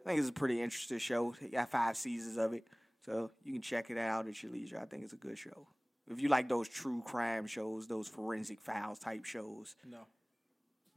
I think it's a pretty interesting show. They got five seasons of it. So you can check it out at your leisure. I think it's a good show. If you like those true crime shows, those forensic files type shows, no,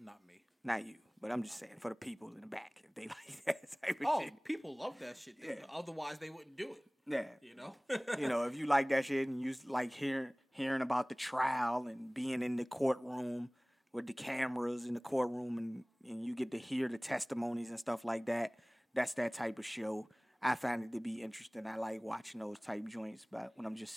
not me. not you, but I'm just saying for the people in the back, if they like that type of Oh, shit. people love that shit. Yeah. Otherwise, they wouldn't do it. Yeah. You know. you know, if you like that shit and you like hearing hearing about the trial and being in the courtroom with the cameras in the courtroom and, and you get to hear the testimonies and stuff like that, that's that type of show. I find it to be interesting. I like watching those type joints, but when I'm just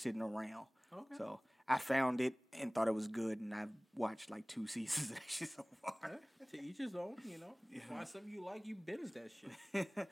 sitting around. Okay. So I found it and thought it was good, and I've watched like two seasons of that shit so far. Yeah, to each his own, you know. You Find something you like, you binge that shit.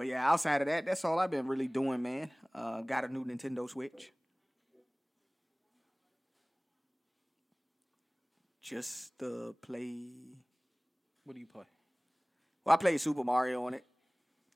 But yeah, outside of that, that's all I've been really doing, man. Uh, got a new Nintendo Switch. Just to play. What do you play? Well, I played Super Mario on it.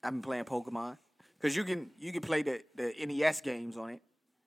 I've been playing Pokemon because you can you can play the the NES games on it.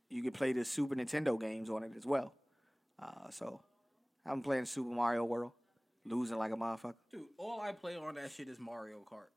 You can play the Super Nintendo games on it as well. Uh, so I'm playing Super Mario World, losing like a motherfucker. Dude, all I play on that shit is Mario Kart.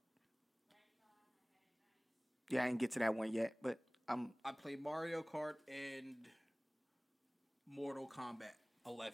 Yeah, I didn't get to that one yet, but I'm I play Mario Kart and Mortal Kombat 11.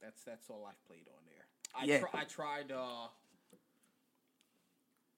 That's that's all I've played on there. I Yeah. tr- I tried uh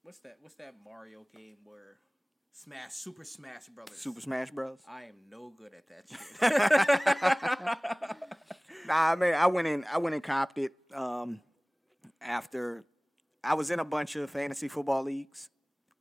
What's that what's that Mario game where Smash Super Smash Brothers. Super Smash Bros. I am no good at that shit. Nah, I mean, I went in. I went and copped it um, after I was in a bunch of fantasy football leagues,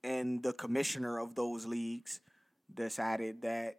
and the commissioner of those leagues decided that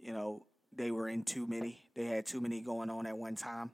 you know they were in too many. They had too many going on at one time,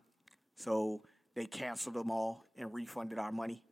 so they canceled them all and refunded our money.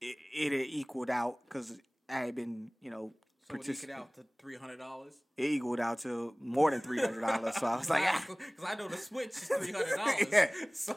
It it equaled out because I had been you know so you out to three hundred dollars. it equaled out to more than three hundred dollars. so I was like, ah. because I know the Switch is three hundred dollars. Yeah. So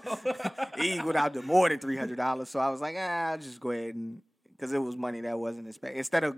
it equaled out to more than three hundred dollars. So I was like, ah, I'll just go ahead and because it was money that wasn't expected. Instead of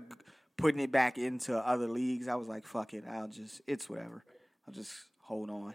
putting it back into other leagues, I was like, fuck it, I'll just it's whatever. I'll just hold on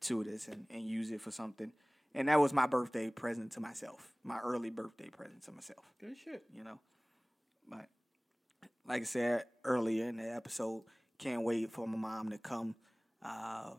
to this and, and use it for something. And that was my birthday present to myself, my early birthday present to myself. good shit. You know, but like I said earlier in the episode, can't wait for my mom to come. Uh,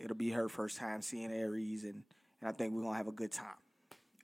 it'll be her first time seeing Aries, and, and I think we're gonna have a good time.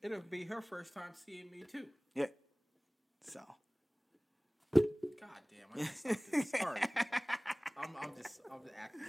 It'll be her first time seeing me too. Yeah. So. God damn, I. Sorry. I'm, I'm just I'm just acting.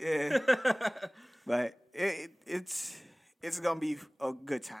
Yeah. but it, it, it's it's gonna be a good time,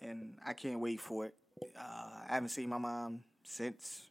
and I can't wait for it. Uh, I haven't seen my mom since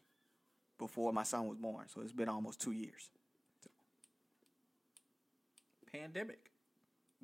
before my son was born, so it's been almost two years. Pandemic.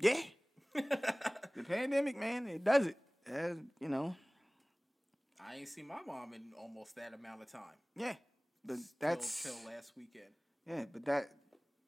Yeah, the pandemic, man, it does it. As, you know, I ain't seen my mom in almost that amount of time. yeah, but Till- that's till last weekend. Yeah, but that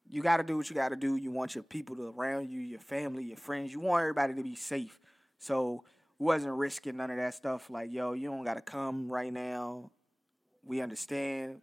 you got to do what you got to do. You want your people to around you, your family, your friends. You want everybody to be safe. So wasn't risking none of that stuff. Like, yo, you don't got to come right now. We understand.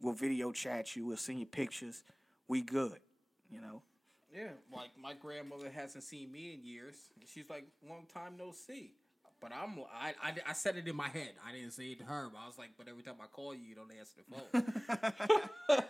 We'll video chat you. We'll send you pictures. We good. You know. Yeah, like my grandmother hasn't seen me in years. She's like, long time no see. But I'm, I, I, I said it in my head. I didn't say it to her. But I was like, but every time I call you, you don't answer the phone.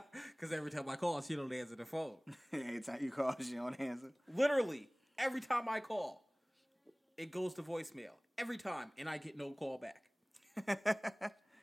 Because every time I call, she don't answer the phone. Anytime you call, she don't answer. Literally, every time I call, it goes to voicemail. Every time, and I get no call back.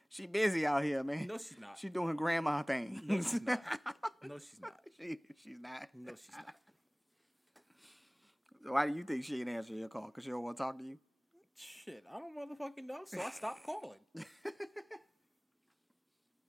She busy out here, man. No, she's not. She doing grandma things. No, she's not. No, she's not. she, she's not. No, she's not. Why do you think she ain't answering your call? Cause she don't want to talk to you. Shit, I don't motherfucking know, so I stopped calling.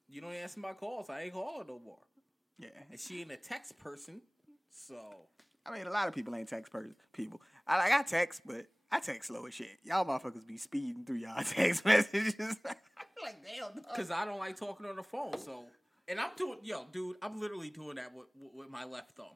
you don't answer my calls, I ain't calling no more. Yeah. And she ain't a text person, so I mean, a lot of people ain't text person people. I like I text, but I text slow as shit. Y'all motherfuckers be speeding through y'all text messages. like damn. because I don't like talking on the phone. So, and I'm doing, yo, dude, I'm literally doing that with, with, my left thumb.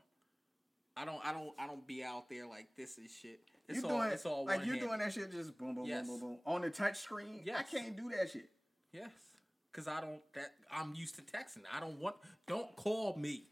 I don't, I don't, I don't be out there like this and shit. It's you all, doing it's all like you doing that shit just boom boom Yes. boom boom boom on the touch screen. Yes. I can't do that shit. Yes, because I don't. That I'm used to texting. I don't want. Don't call me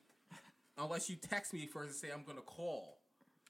unless you text me first and say I'm gonna call.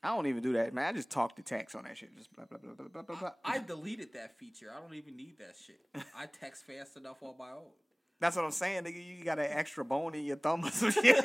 I don't even do that, man. I just talk to text on that shit. Just blah blah blah blah blah blah. blah. I deleted that feature. I don't even need that shit. I text fast enough on my own. That's what I'm saying, nigga. You got an extra bone in your thumb or some shit.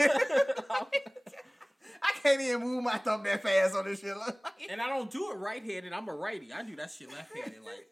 I can't even move my thumb that fast on this shit. And I don't do it right handed. I'm a righty. I do that shit left handed. Like,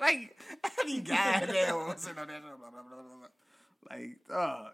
like, goddamn on that? Blah, blah, blah, blah, blah. Like, uh,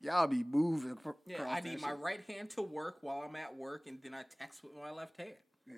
y'all be moving. Cr- yeah, I need my shit. right hand to work while I'm at work, and then I text with my left hand. Yeah.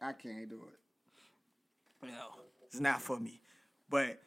I can't do it. No, it's not for me. But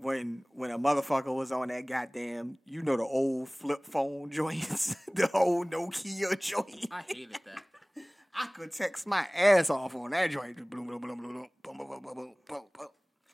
when when a motherfucker was on that goddamn, you know the old flip phone joints, the old Nokia joint. I hated that. I could text my ass off on that joint. Boom, boom, boom, boom, boom, boom, boom, boom, boom, boom, boom.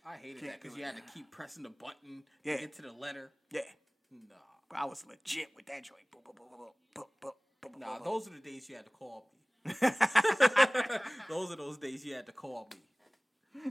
I hated Can't that because you had to keep pressing the button Yeah. to get to the letter. Yeah, Nah. I was legit with that joint. Boom, boom, boom, boom, boom, boom, Nah, those are the days you had to call me. those are those days you had to call me.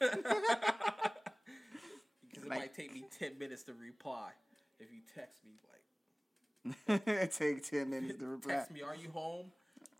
because it Like- might take me 10 minutes to reply if you text me. Like. Take ten minutes to reply. text me, are you home?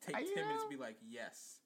Take Are 10 you minutes to be like, yes.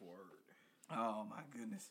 Word. Oh my goodness.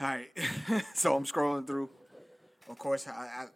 All right, so I'm scrolling through. Of course, I, I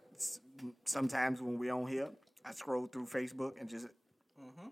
sometimes when we on here, I scroll through Facebook and just mm-hmm.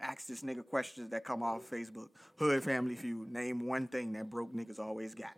ask this nigga questions that come off Facebook. Hood Family Feud. Name one thing that broke niggas always got.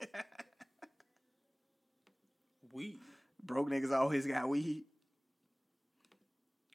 Weed. Broke niggas always got weed.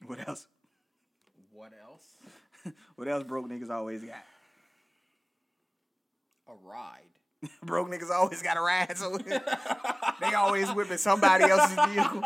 What else? What else? What else broke niggas always got? A ride. broke niggas always got a ride, so they always whipping somebody else's vehicle.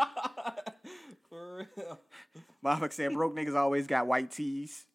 For real. Mama said broke niggas always got white tees.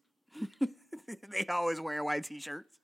they always wearing white t-shirts.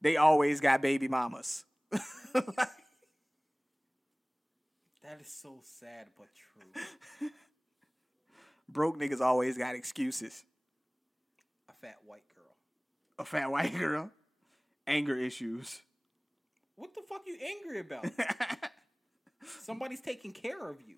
They always got baby mamas. That is so sad but true. broke niggas always got excuses. Fat white girl. A fat white girl, anger issues. What the fuck you angry about? Somebody's taking care of you.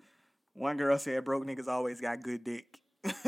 One girl said broke niggas always got good dick.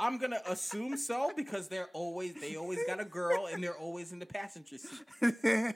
I'm gonna assume so because they're always they always got a girl and they're always in the passenger seat,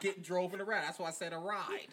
getting driven around. That's why I said a ride.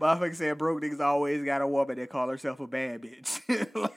Motherfucker said broke niggas always got a woman that call herself a bad bitch.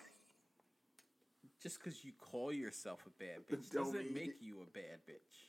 Just because you call yourself a bad bitch Don't doesn't make it. you a bad bitch.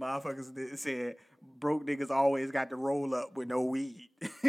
Motherfuckers did- said broke niggas always got to roll up with no weed.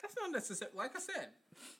That's not necessary. Like I said,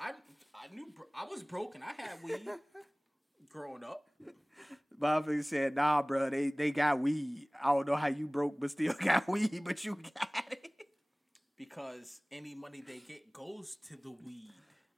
I I knew bro- I was broken. I had weed growing up. Motherfucker said, nah, bro, they, they got weed. I don't know how you broke, but still got weed, but you got it. because any money they get goes to the weed.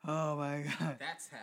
Oh my god. That's how.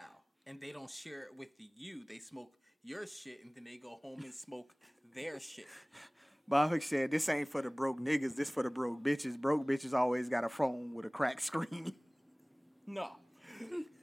And they don't share it with you. They smoke your shit and then they go home and smoke their shit. Motherfucker said, this ain't for the broke niggas, this for the broke bitches. Broke bitches always got a phone with a cracked screen. No.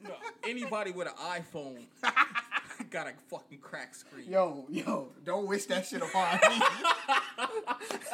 No. Anybody with an iPhone got a fucking crack screen. Yo, yo, don't wish that shit upon me.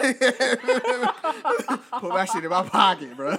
Put that shit in my pocket, bro.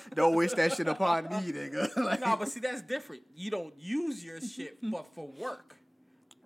don't wish that shit upon me, nigga. Like, No, but see that's different. You don't use your shit but for work.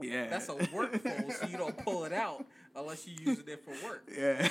yeah. That's a work phone, so you don't pull it out unless you using it for work. Yeah.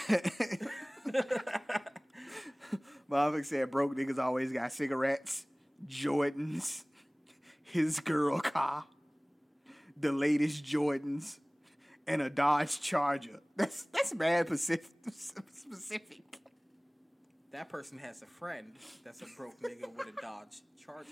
Motherfucker said broke niggas always got cigarettes, Jordans, his girl car, the latest Jordans, and a Dodge Charger. That's that's mad specific. specific. That person has a friend that's a broke nigga with a Dodge Charger.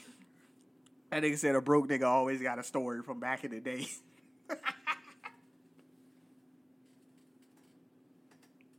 That nigga said a broke nigga always got a story from back in the day.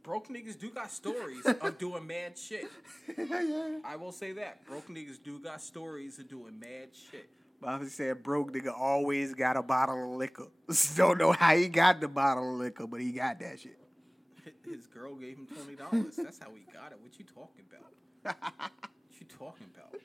Broke niggas do got stories of doing mad shit. I will say that. Broke niggas do got stories of doing mad shit. Motherfucker said broke nigga always got a bottle of liquor. Don't know how he got the bottle of liquor, but he got that shit. His girl gave him twenty dollars. That's how he got it. What you talking about? What you talking about?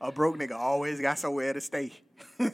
A broke nigga always got somewhere to stay. Yeah,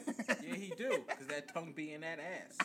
he do. Cause that tongue be in that ass.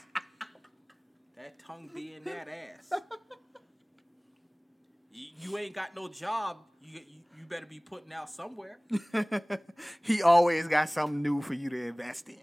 That tongue be in that ass. You, ain't got no job. You, you better be putting out somewhere. he always got something new for you to invest in.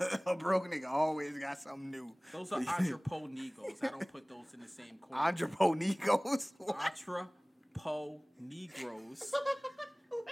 a broke nigga always got something new. Those are entreprenegos. I don't put those in the same corner. Entreprenegos. Entrepo Negroes.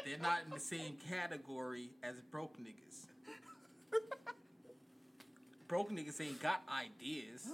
They're not in the same category as broke niggas. Broke niggas ain't got ideas.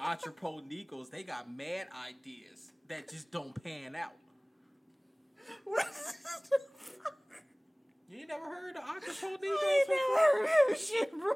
Entrepo Negros, they got mad ideas that just don't pan out. You ain't never heard of I Negros ain't before? never heard of shit, bro.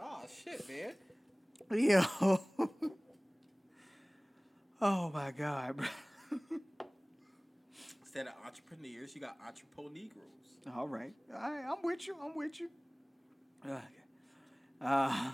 Oh shit, man. Yo. oh my god, bro. Instead of entrepreneurs, you got Entrepo Negroes. All right. All right, I'm with you. I'm with you. Okay. Uh,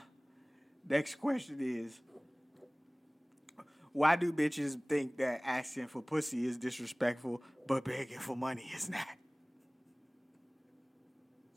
next question is Why do bitches think that asking for pussy is disrespectful, but begging for money is not?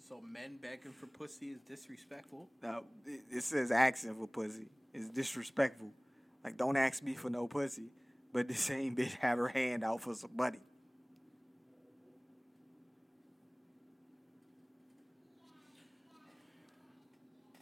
So men begging for pussy is disrespectful. Now, it, it says asking for pussy is disrespectful. Like, don't ask me for no pussy, but the same bitch have her hand out for some money.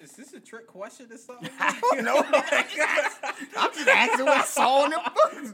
Is this a trick question or something? I don't know. I'm just asking what I saw in the books.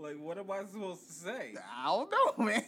like, what am I supposed to say? I don't know, man.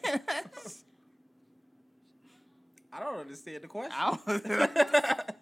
I don't understand the question. I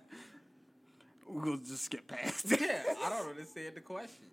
We're gonna just skip past it. yeah, I don't understand the question.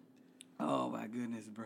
Oh my goodness, bro.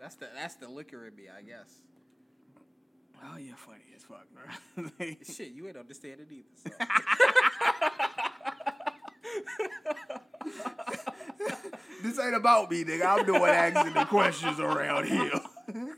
That's the that's the liquor in me, I guess. Oh, you're funny as fuck, bro. Shit, you ain't understand it either. So. this ain't about me, nigga. I'm doing asking the questions around here.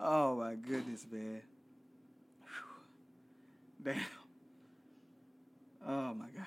oh my goodness, man. Whew. Damn. Oh my god.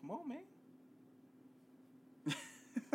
Come on, man.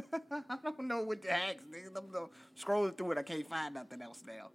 I don't know what to ask, nigga. I'm scrolling through it. I can't find nothing else now.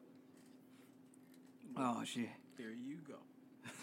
Oh shit. There you go.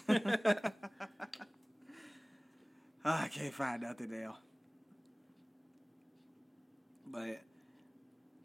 Ah, I can't find nothing now. But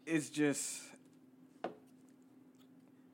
it's just.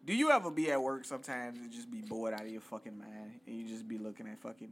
Do you ever be at work sometimes and just be bored out of your fucking mind and you just be looking at fucking?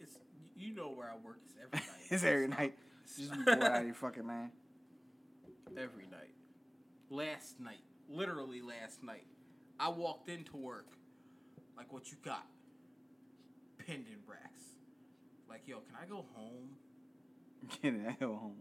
It's you know where I work. It's every night. It's every night. Just be bored out of your fucking mind. Every night. Last night, literally last night, I walked into work. Like, what you got? Pendant racks. Like, yo, can I go home? Get the hell home.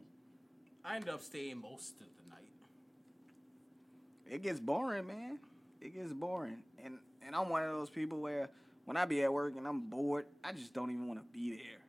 I ended up staying most of the night. It gets boring, man. It gets boring, and and I'm one of those people where when I be at work and I'm bored, I just don't even want to be there.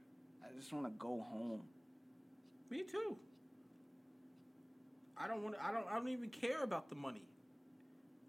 I just want to go home. Me too. I don't want. I don't. I don't even care about the money.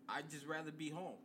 I'd just rather be home.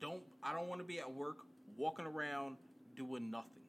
Don't. I don't want to be at work walking around doing nothing.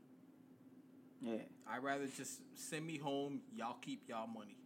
Yeah. I'd rather just send me home. Y'all keep y'all money.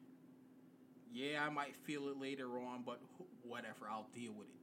Yeah, I might feel it later on, but whatever. I'll deal with it.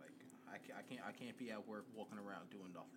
Like I can't. I can't. I can't be at work walking around doing nothing.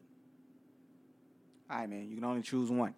All right, man. You can only choose one: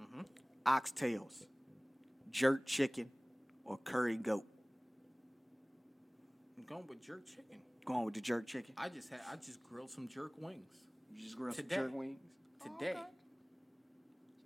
Mm-hmm. oxtails, jerk chicken, or curry goat. I'm going with jerk chicken. Going with the jerk chicken. I just had. I just grilled some jerk wings You just grill some Today. jerk wings. Oh, today. Okay.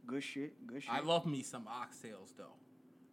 Good shit. Good shit. I love me some oxtails though,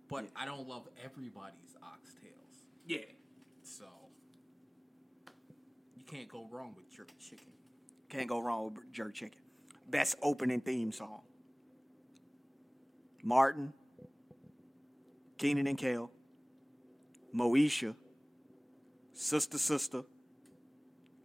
but Yeah. I don't love everybody's oxtails. Yeah. So you can't go wrong with jerk chicken. Can't go wrong with jerk chicken. Best opening theme song. Martin, Kenan and Kel, Moesha, Sister Sister,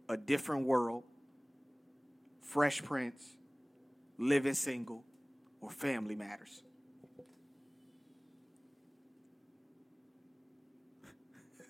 A Different World, Fresh Prince, Living Single, or Family Matters.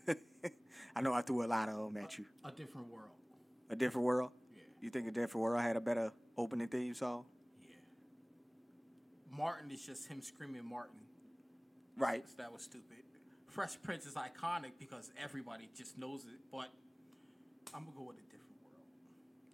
I know I threw a lot of them at you. A different world. A Different World? Yeah. You think A Different World had a better opening theme song? Yeah. Martin is just him screaming Martin. Right. So that was stupid. Fresh Prince is iconic because everybody just knows it, but I'm gonna go with a different world.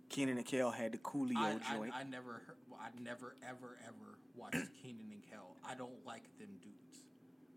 Kenan and Kel had the Coolio I, joint. I, I never, heard, I never, ever, ever watched Kenan and Kel. I don't like them dudes.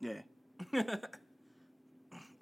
yeah.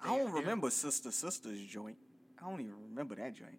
I don't remember Sister Sister's joint. I don't even remember that joint.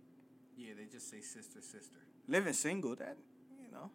Yeah, they just say sister, sister. Living single, that you know.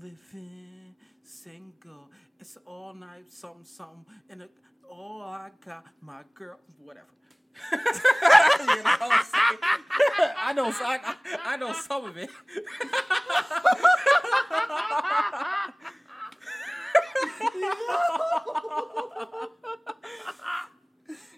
Living single, it's all night, something, something, and it, all I got, my girl, whatever. you know what I'm saying? I know, I, I know some of it.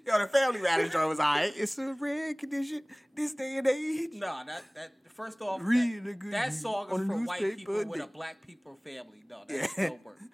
Yo, the Family Matters joint was alright. It's a rare condition this day and age. No, that that first off, Read that, that song on is the for white people with a black people family. No, that Yeah. don't work.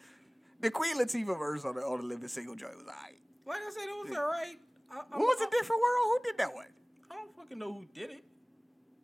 The Queen Latifah verse on the, on the Living Single joint was alright. Like I said, it was alright. I, I, What was I, a different world? Who did that one? I don't fucking know who did it.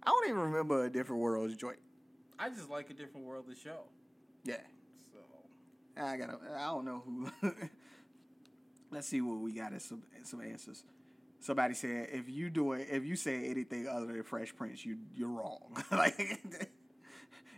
I don't even remember a different world's joint. I just like a different world to show. Yeah. So I gotta. I don't know who. Let's see what we got as some some answers. Somebody said if you do it, if you say anything other than Fresh Prince, you you're wrong. like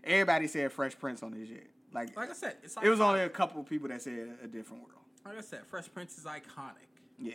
everybody said Fresh Prince on this shit. Like, like I said, it's it was only a couple of people that said a different world. like I said, Fresh Prince is iconic. Yeah.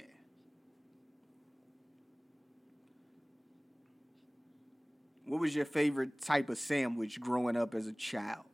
What was your favorite type of sandwich growing up as a child?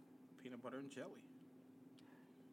Peanut butter and jelly.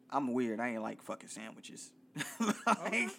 I'm weird. I ain't like fucking sandwiches. like,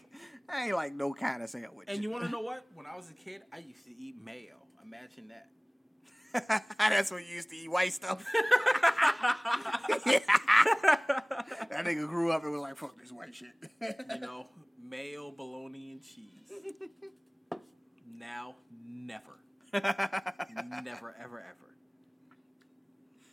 I ain't like no kind of sandwich. And you want to know what? When I was a kid, I used to eat mayo. Imagine that. That's when you used to eat white stuff. that nigga grew up and was like, fuck this white shit. You know, mayo, bologna, and cheese. Now, never. never, ever, ever.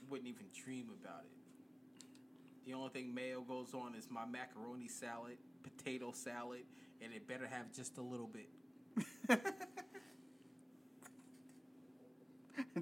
Wouldn't even dream about it. The only thing mayo goes on is my macaroni salad, potato salad, and it better have just a little bit.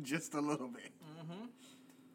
Just a little bit. Mm-hmm.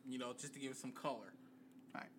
You know, just to give it some color. All right.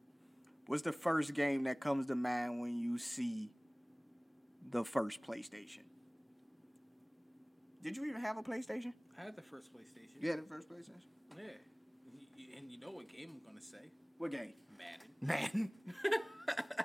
What's the first game that comes to mind when you see the first PlayStation? Did you even have a PlayStation? I had the first PlayStation. You had the first PlayStation? Yeah. And you know what game I'm going to say? What game? Madden. Man.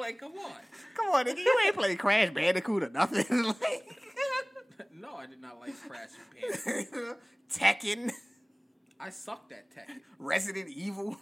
like, come on. Come on, nigga, you ain't played Crash Bandicoot or nothing. like, No, I did not like Crash Bandicoot. Tekken, I sucked at Tekken. Resident Evil,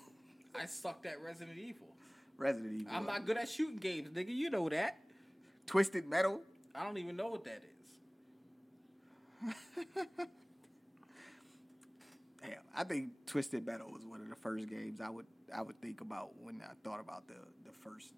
I sucked at Resident Evil. Resident Evil. I'm not good at shooting games, nigga. You know that. Twisted Metal. I don't even know what that is. Damn, I think Twisted Metal was one of the first games I would I would think about when I thought about the the first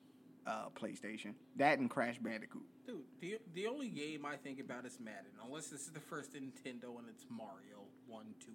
uh, PlayStation. That and Crash Bandicoot. Dude, the the only game I think about is Madden, unless this is the first Nintendo and it's Mario one, two,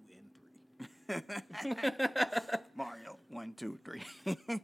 and three. Mario one, two, three.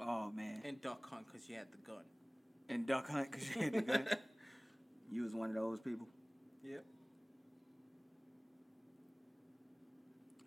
oh man, and Duck Hunt because you had the gun. and Duck Hunt because you had the gun. You was one of those people. Yep.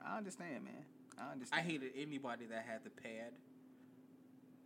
I understand, man. I understand. I hated anybody that had the pad,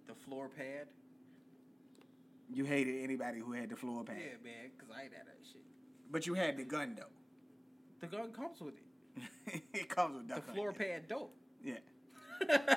the floor pad. you hated anybody who had the floor pad, Yeah, man, because I ain't had that shit. but you had the gun though. The gun comes with it. it comes with that. The floor pad dope. Yeah.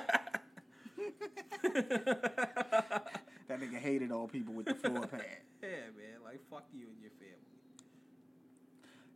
That nigga hated all people with the floor pad. Yeah, man, like fuck you and your family.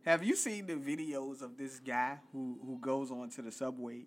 Have you seen the videos of this guy who who goes onto the subway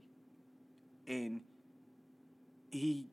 and he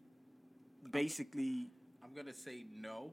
basically I'm gonna say no.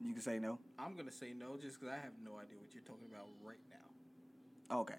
you can say no. I'm gonna say no just because I have no idea what you're talking about right now. Okay.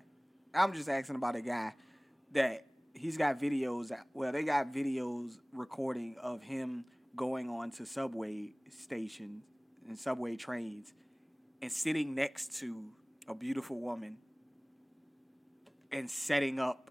I'm just asking about a guy that he's got videos well they got videos recording of him going on to subway stations and subway trains and sitting next to a beautiful woman and setting up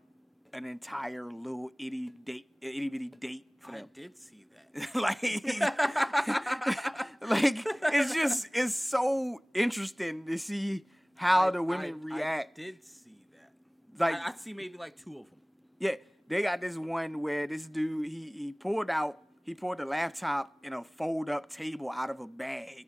an entire little itty date itty bitty date for I did see that. like like it's just it's so interesting to see how I- the women I- react I did see that. like I, I see maybe like two of them. yeah, they got this one where this dude he he pulled out he pulled the laptop in a fold up table out of a bag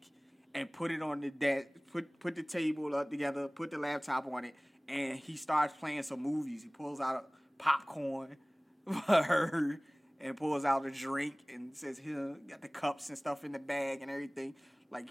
and put it on the desk put put the table up together put the laptop on it and he starts playing some movies. He pulls out a popcorn for her and pulls out a drink and says he got the cups and stuff in the bag and everything like.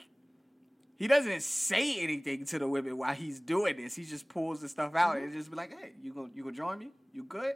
He doesn't say anything to the women while he's doing this. He just pulls the stuff out and just be like, "Hey, you go, you gonna join me? You good?"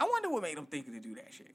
I wonder what made him think to do that shit.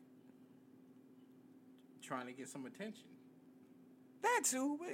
Trying to get some attention. That too, but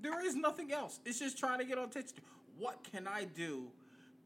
There is nothing else. It's just trying to get attention. What can I do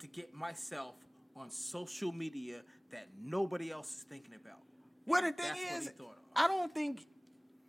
to get myself on social media that nobody else is thinking about? Well, the thing is, he thought of. I don't think.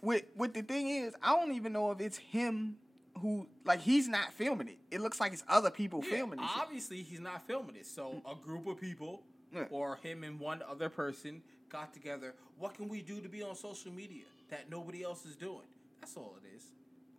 What what the thing is, I don't even know if it's him who like he's not filming it. It looks like it's other people Yeah, filming it. obviously, he's not filming it. So a group of people, Yeah. or him and one other person, got together. What can we do to be on social media that nobody else is doing? That's all it is.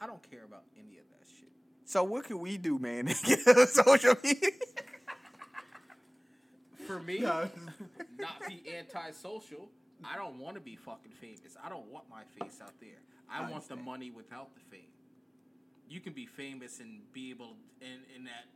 I don't care about any of that shit. So what can we do, man, to get on social media? For me, not be antisocial. I don't want to be fucking famous. I don't want my face out there. I, I want the money without the fame. You can be famous and be able and in that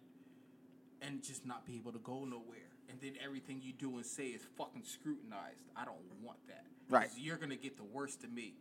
and just not be able to go nowhere. And then everything you do and say is fucking scrutinized. I don't want that. Right. You're gonna get the worst of me.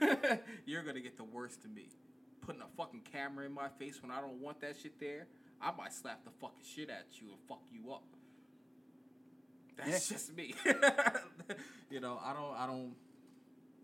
you're gonna get the worst of me. Putting a fucking camera in my face when I don't want that shit there, I might slap the fucking shit at you and fuck you up. That's Yeah. just me. you know, I don't I don't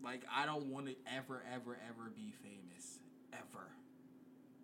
like I don't want to ever, ever, ever be famous. Ever.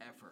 Ever.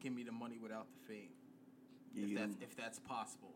Give me the money without the fame. If that's if that's possible.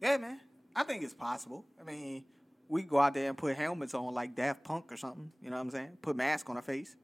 Yeah, man. I think it's possible. I mean, we go out there and put helmets on like Daft Punk or something. You know what I'm saying? Put mask on our face.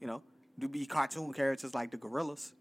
You know, do be cartoon characters like the Gorillaz.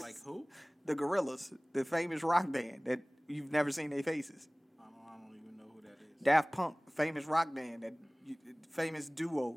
Like who? the Gorillaz, the famous rock band that you've never seen their faces. I don't, I don't even know who that is. Daft Punk, famous rock band that you, famous duo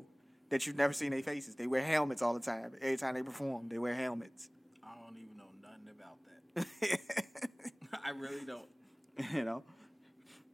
that you've never seen their faces. They wear helmets all the time. Every time they perform, they wear helmets. I don't even know nothing about that. I really don't. you know,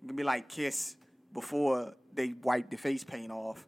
it could be like Kiss before they wiped the face paint off.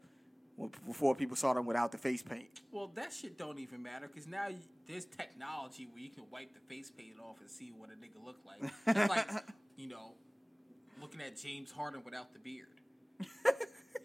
Before people saw them without the face paint. Well, that shit don't even matter because now you, there's technology where you can wipe the face paint off and see what a nigga look like. It's like, you know, looking at James Harden without the beard.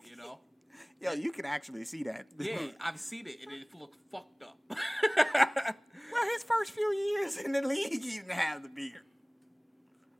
You know? Yo, you can actually see that. Yeah, I've seen it and it looked fucked up. well, his first few years in the league, he didn't have the beard.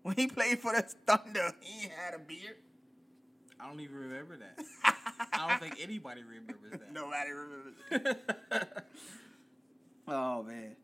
When he played for the Thunder, he had a beard. I don't even remember that. I don't think anybody remembers that. Nobody remembers it. oh man.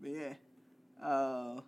But yeah. Uh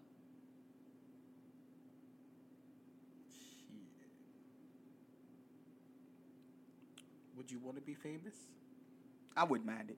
Would you want to be famous? I wouldn't mind it.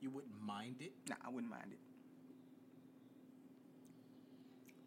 You wouldn't mind it. Nah, I wouldn't mind it.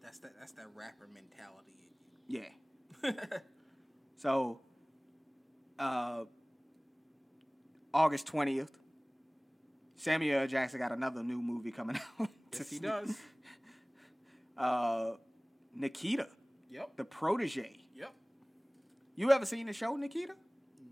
That's that. That's that rapper mentality. In you. Yeah. So uh August twentieth, Samuel L. Jackson got another new movie coming out. yes, he does. Uh Nikita, Yep. the protege. Yep. You ever seen the show, Nikita?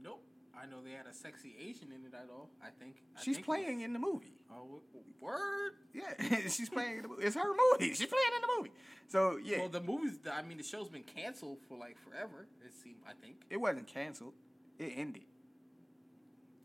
Nope. I know they had a sexy Asian in it at all. I think I She's think playing was- in the movie. Oh, word. Yeah, she's playing in the movie. It's her movie. She's playing in the movie. So yeah, Well, the movies. I mean, the show's been canceled for like forever. It seemed. I think it wasn't canceled. It ended.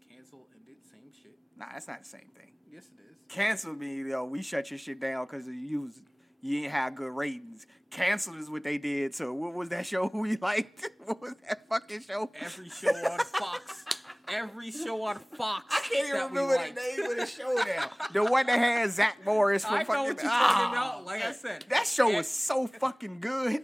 Cancel and did same shit. Nah, that's not the same thing. Yes, it is. Canceled me, yo. We shut your shit down because you was you ain't had good ratings. Canceled is what they did. So what was that show we liked? What was that fucking show? Every show on Fox. Every show on Fox. I can't even remember the name of the show now. the one that had Zach Morris from I know fucking. what you're talking Ah, about. Like I said, that show ev- was so fucking good.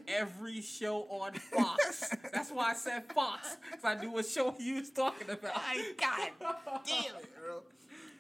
Every show on Fox. That's why I said Fox, because I knew what show you was talking about. My God damn it, bro.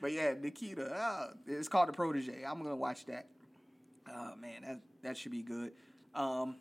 But yeah, Nikita, uh, it's called The Protege. I'm gonna watch that. Oh man, that that should be good. Um,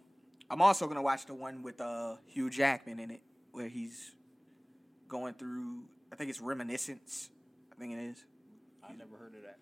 I'm also gonna watch the one with uh, Hugh Jackman in it, where he's going through. I think it's Reminiscence. I think it is. I never heard of that.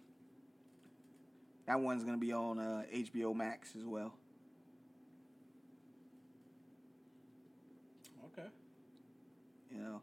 That one's gonna be on uh, HBO Max as well. Okay. You know,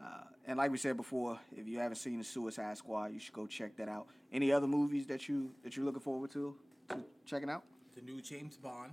uh, and like we said before, if you haven't seen the Suicide Squad, you should go check that out. Any other movies that you that you're looking forward to, to checking out? The new James Bond.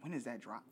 When does that drop?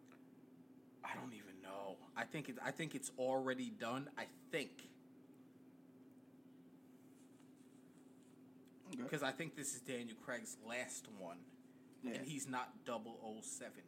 I don't even know. I think it, I think it's already done. I think Okay. because I think this is Daniel Craig's last one, Yeah. and he's not 007.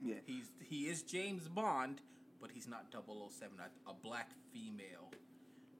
Yeah. He's he is James Bond, but he's not 007. A, a black female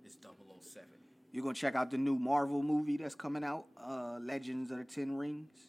is 007. You're gonna check out the new Marvel movie that's coming out, uh, Legends of the Ten Rings.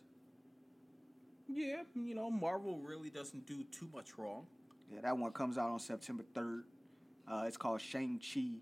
Yeah, you know Marvel really doesn't do too much wrong. Yeah, that one comes out on September third. Uh, it's called Shang Chi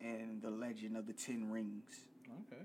and the Legend of the Ten Rings. Okay.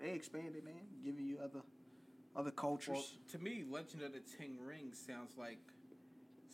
They expanded, man, giving you other other cultures. Well, to me, Legend of the Ten Rings sounds like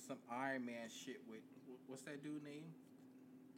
some Iron Man shit with what's that dude name?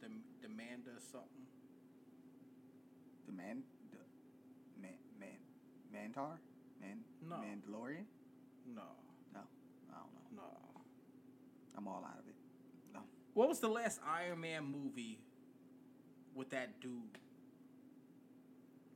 The Demanda something. the man, the man, man, Mantar, man, No. Mandalorian. No, No, I don't know. no. I'm all out of it. No. What was the last Iron Man movie with that dude?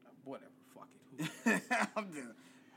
Uh, Whatever, fuck it. I'm, just,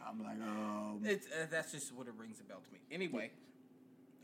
I'm like, um, it's, uh, that's just what it rings a bell to me. Anyway,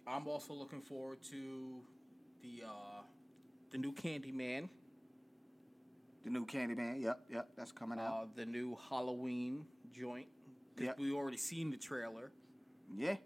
I'm also looking forward to the uh, the new Candyman, the new Candyman. Yep, yep, that's coming out. uh, the new Halloween joint. Because Yep. we already seen the trailer. yeah,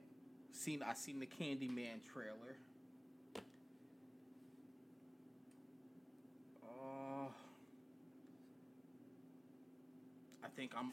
Seen I seen the Candyman trailer. Uh, I think I'm.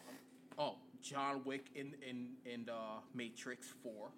Oh, John Wick in in in uh, Matrix Four.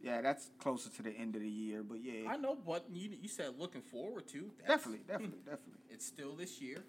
yeah, that's closer to the end of the year, but yeah, I know, but you you said looking forward to. That's- definitely, definitely, definitely. It's still this year.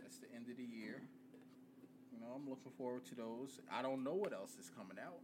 That's the end of the year. You know, I'm looking forward to those. I don't know what else is coming out.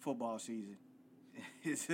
Football season is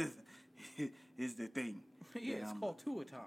is the thing. yeah, it's I'm- called time.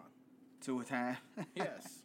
two a time. Yes.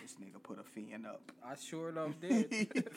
this nigga put a fin up. I sure enough did.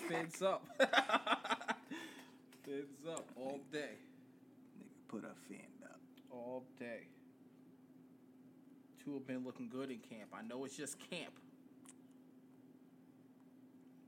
Fins up. Fins up all day. Nigga put a fin up. All day. Two have been looking good in camp. I know it's just camp.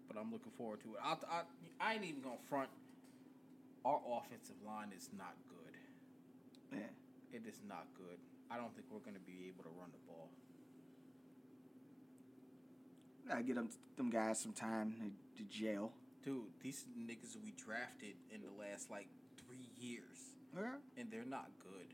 But I'm looking forward to it. I, I, I ain't even to front. Our offensive line is not good. Yeah. It is not good. I don't think we're to be able to run the ball. I get them them guys some time to, to jail. Dude, these niggas we drafted in the last like three years, Yeah. and they're not good.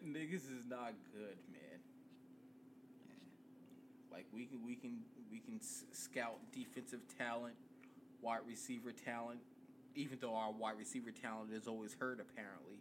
niggas is not good, man. Like we can we can we can scout defensive talent, wide receiver talent, even though our wide receiver talent is always hurt apparently.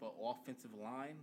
But offensive line,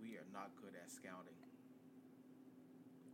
we are not good at scouting.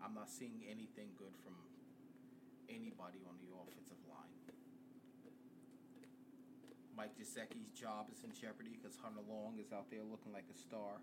I'm not seeing anything good from anybody on the offensive. Mike Gesicki's job is in jeopardy because Hunter Long is out there looking like a star.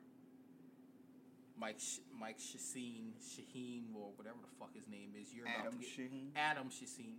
Mike Sh- Mike Shaheen Shaheen or whatever the fuck his name is. You're about Adam to get, Shaheen. Adam Shaheen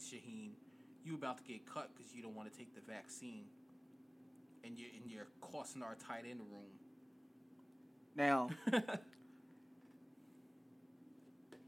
Shaheen. You about to get cut because you don't want to take the vaccine, and you and you're costing our tight end room. Now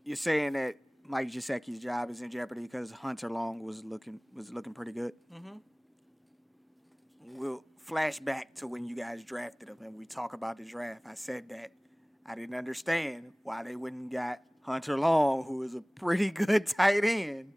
you're saying that Mike Gesicki's job is in jeopardy because Hunter Long was looking was looking pretty good. mm-hmm. We'll flash back to when you guys drafted him and we talk about the draft. I said that I didn't understand why they wouldn't got Hunter Long, who is a pretty good tight end.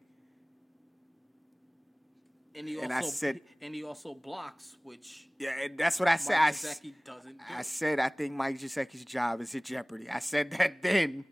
And he also And I said- and he also blocks, which Yeah, and that's what I said. I, Mike Gesicki doesn't do. I said I think Mike Gesicki's job is in jeopardy. I said that then,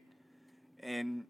and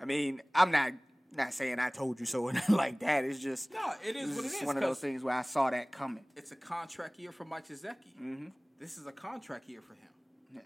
I mean I'm not not saying I told you so and like that. It's just no, it is what it is. one of those things where I saw that coming. It's a contract year for Mike Gesicki. Mm-hmm. This is a contract year for him. Yeah.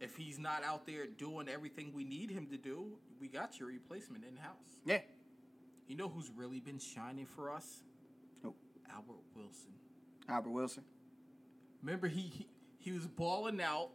If he's not out there doing everything we need him to do, we got your replacement in house. Yeah. You know who's really been shining for us? Who? Albert Wilson. Albert Wilson. Remember he he, he was balling out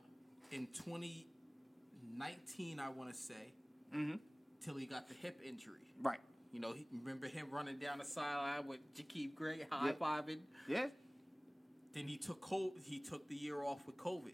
in 2019, I want to say, Mm-hmm. Till he got the hip injury. Right. You know, he, remember him running down the sideline with Jakeem Grant high fiving. Yeah. Then he took co- he took the year off with COVID.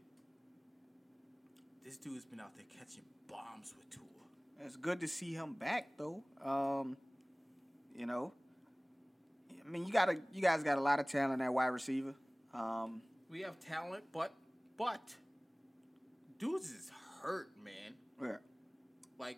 This dude's been out there catching bombs with Tua. It's good to see him back though. Um, you know, I mean, you got to you guys got a lot of talent at wide receiver. Um, We have talent, but but dudes is hurt, man. yeah. Like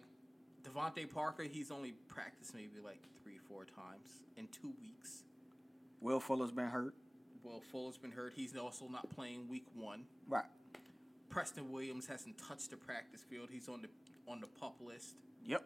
DeVante Parker, he's only practiced maybe like three, four times in two weeks. Will Fuller's been hurt. Will Fuller's been hurt. He's also not playing week one. Right. Preston Williams hasn't touched the practice field. He's on the on the pup list. Yep.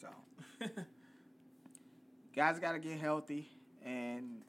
So, guys got to get healthy, and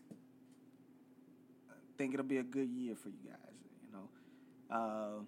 I think it'll be a good year for you guys. You know, uh,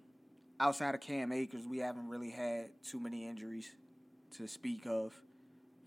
outside of Cam Akers, we haven't really had too many injuries to speak of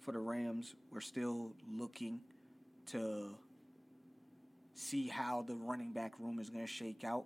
for the Rams. We're still looking to see how the running back room is going to shake out.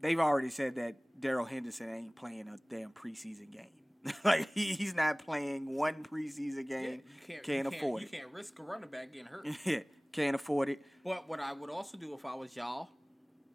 They've already said that Darrell Henderson ain't playing a damn preseason game. like he, he's not playing one preseason game. you can't, you afford You can't risk a running back getting hurt. it. Yeah, can't afford it. But what I would also do if I was y'all,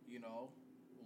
you know,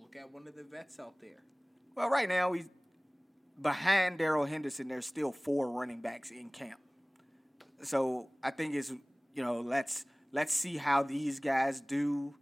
look at one of the vets out there. Well, right now he's behind Darrell Henderson. There's still four running backs in camp. So I think it's you know let's let's see how these guys do,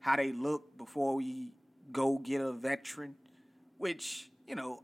how they look before we go get a veteran, which you know,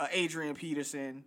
uh, Adrian Peterson.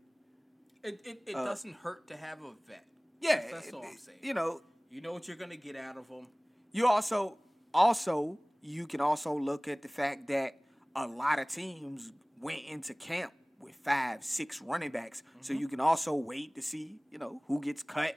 It it, it Uh, doesn't hurt to have a vet. Yeah, That's all I'm saying. You know, You know what you're gonna get out of them. You also also you can also look at the fact that a lot of teams went into camp with five, six running backs. So Mm-hmm. you can also wait to see, you know, who gets cut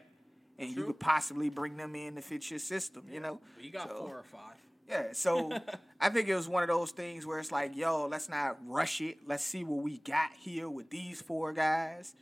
and you could possibly bring them in to fit your system, you know. You got So- four or five. Yeah, so I think it was one of those things where it's like, yo, let's not rush it. Let's see what we got here with these four guys,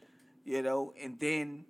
you know, and then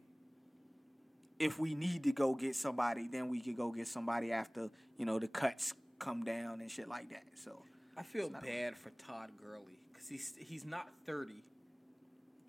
if we need to go get somebody, then we could go get somebody after, you know, the cuts come down and shit like that. So I feel bad for Todd Gurley because he's he's not thirty,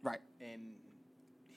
Right. and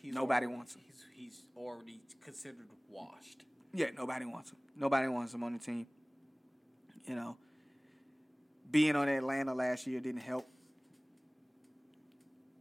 he's Nobody already- wants him. He's, he's already considered washed. Yeah, nobody wants him. Nobody wants him on the team. You know, being on Atlanta last year didn't help.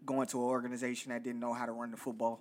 Going to an organization that didn't know how to run the football,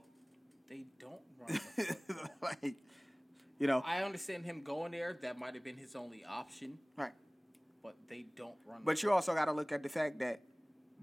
They don't run. The football. like, you know, I understand him going there. That might have been his only option, right. But they don't run. But you also got to look at the fact that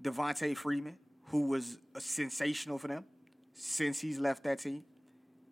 Devonta Freeman, who was sensational for them since he's left that team,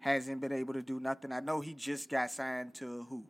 hasn't been able to do nothing. I know he just got signed to who?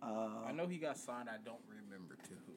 Uh, I know he got signed. I don't remember to who.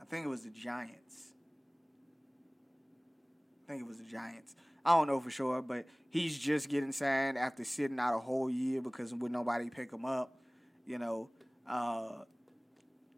I think it was the Giants. I think it was the Giants. I don't know for sure, but he's just getting signed after sitting out a whole year because would nobody pick him up. You know, uh,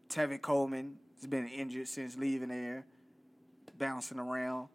Tevin Coleman has been injured since leaving there, bouncing around.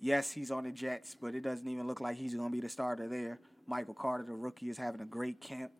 Yes, he's on the Jets, but it doesn't even look like he's going to be the starter there. Michael Carter, the rookie, is having a great camp.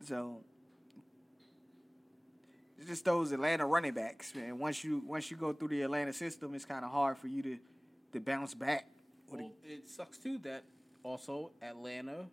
So it's just those Atlanta running backs, man. Once you once you go through the Atlanta system, it's kind of hard for you to to bounce back. Well, it sucks too that also Atlanta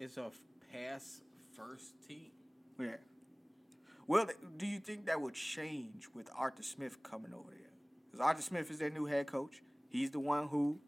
is a pass first team. yeah. Well, do you think that would change with Arthur Smith coming over there? Because Arthur Smith is their new head coach. He's the one who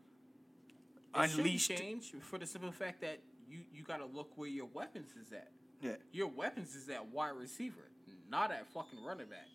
It unleashed. change for the simple fact that you you got to look where your weapons is at. Yeah, Your weapons is at wide receiver, not at fucking running back.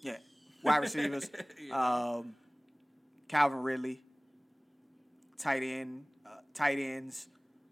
yeah. Wide receivers. um, Calvin Ridley. Tight end, uh, tight ends.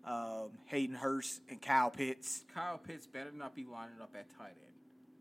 Um, Hayden Hurst and Kyle Pitts. Kyle Pitts better not be lining up at tight end.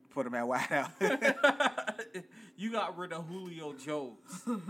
Put him at wide out. you got rid of Julio Jones.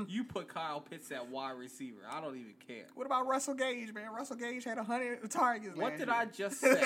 you put Kyle Pitts at wide receiver. I don't even care. What about Russell Gage, man? Russell Gage had hundred targets. What did year. I just say?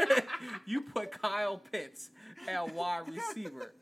you put Kyle Pitts at wide receiver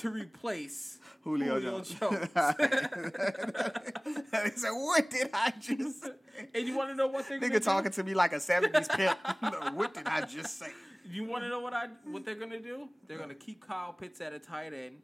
to replace Julio, Julio Jones. Jones. he said, "What did I just?" say? and you want to know what they're gonna Nigga do? talking to me like a '70s pimp. what did I just say? You want to know what I what they're gonna do? They're gonna keep Kyle Pitts at a tight end,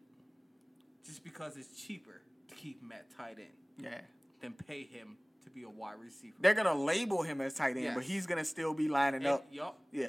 just because it's cheaper to keep him at tight end Yeah, than pay him to be a wide receiver. they're gonna label him as tight end, but he's gonna still be lining And- up. yup. Yeah,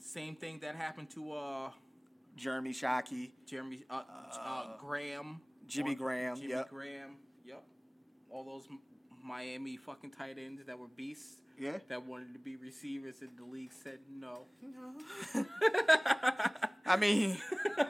Same thing that happened to uh Jeremy Shockey. Jeremy uh, uh, Graham, Jimmy One- Graham, Jimmy yep. Graham, yep. All those Miami fucking tight ends that were beasts. Yeah. That wanted to be receivers, and the league said no. I mean,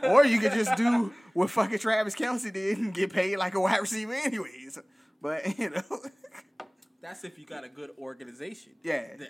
or you could just do what fucking Travis Kelce did and get paid like a wide receiver anyways. But you know, That's if you got a good organization. Yeah. The-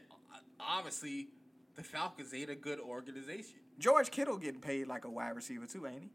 obviously, the Falcons ain't a good organization. George Kittle getting paid like a wide receiver too, ain't he?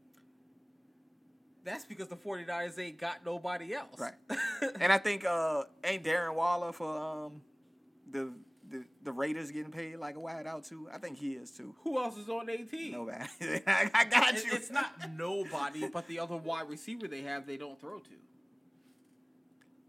That's because the 49ers ain't got nobody else. Right. and I think uh ain't Darren Waller for um the the the Raiders getting paid like a wide out too. I think he is too. Who else is on their team? Nobody. I, I got you. It's not nobody, but the other wide receiver they have, they don't throw to.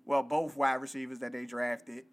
Well, both wide receivers that they drafted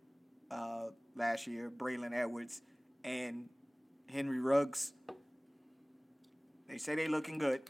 uh last year, Braylon Edwards and Henry Ruggs. They say they looking good.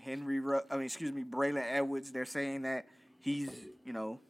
Henry, Ruggs, I mean, excuse me, Braylon Edwards. They're saying that he's, you know,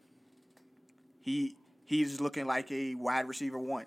he he's looking like a wide receiver one.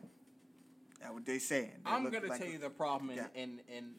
That's what they saying. They I'm gonna like tell a- you the problem in Yeah. in, in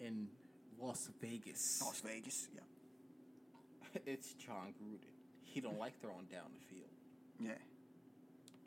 in Las Vegas. Las Vegas. Yeah, It's Jon Gruden. He don't like throwing down the field. yeah,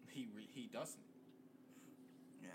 He re- he doesn't. yeah.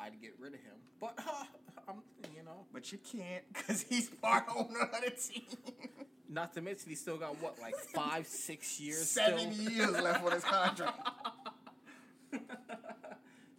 I'd get rid of him, but uh, I'm you know. But you can't because he's part owner of the team. Not to mention he still got what like five six years Seven still. years left on his contract.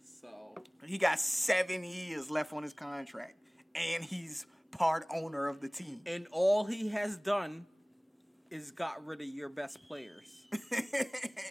So He got seven years left on his contract, and he's part owner of the team. and all he has done is got rid of your best players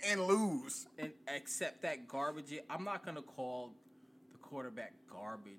and lose. and accept that garbage. I'm not gonna call quarterback garbage.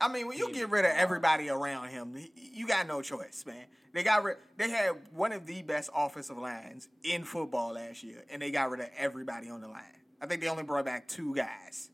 I mean, when you get rid of everybody around him, you got no choice, man. They got rid. They had one of the best offensive lines in football last year, and they got rid of everybody on the line. I think they only brought back two guys,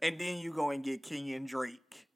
and then you go and get Kenyan Drake.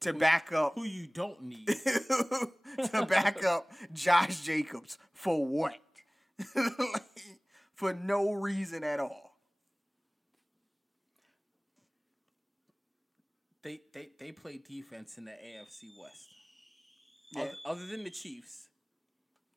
to back up Who you don't need. to back up Josh Jacobs for what? Like, for no reason at all. They, they they play defense in the AFC West. Yeah. Other, other than the Chiefs,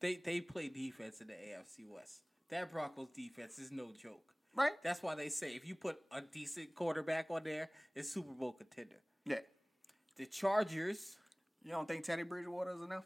they they play defense in the AFC West. That Broncos defense is no joke. Right? That's why they say if you put a decent quarterback on there, it's Super Bowl contender. Yeah. The Chargers, You don't think Teddy Bridgewater is enough?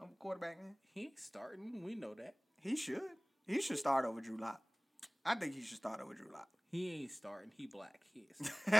of a quarterback, man? he ain't starting. We know that. He should. He should start over Drew Lock. I think he should start over Drew Lock. He ain't starting. He black. He is.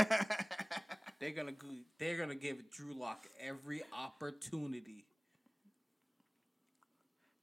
they're gonna go, they're gonna give Drew Lock every opportunity.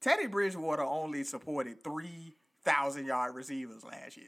Teddy Bridgewater only supported three thousand yard receivers last year.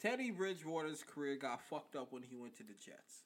Teddy Bridgewater's career got fucked up when he went to the Jets.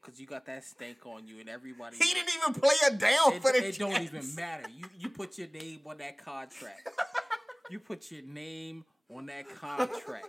Cause you got that stank on you, and everybody. He didn't even play a down it, for the it don't even matter. You you put your name on that contract. you put your name on that contract.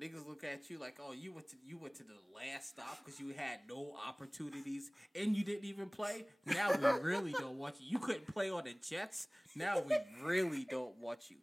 Niggas look at you like, oh, you went to you went to the last stop because you had no opportunities and you didn't even play. Now we really don't want you. You couldn't play on the Jets. Now we really don't want you.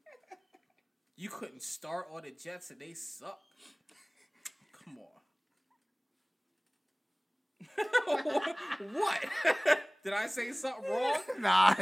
You couldn't start on the Jets and they suck. Come on. what? Did I say something wrong? Nah.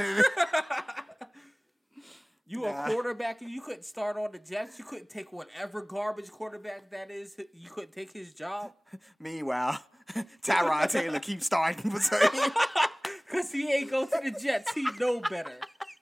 You Nah. a quarterback and you couldn't start on the Jets. You couldn't take whatever garbage quarterback that is. You couldn't take his job Meanwhile, Tyrod Taylor keeps starting because he ain't go to the Jets. He know better.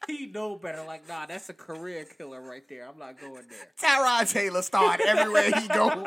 He know better. Like nah, that's a career killer right there. I'm not going there. Tyrod Taylor start everywhere he go.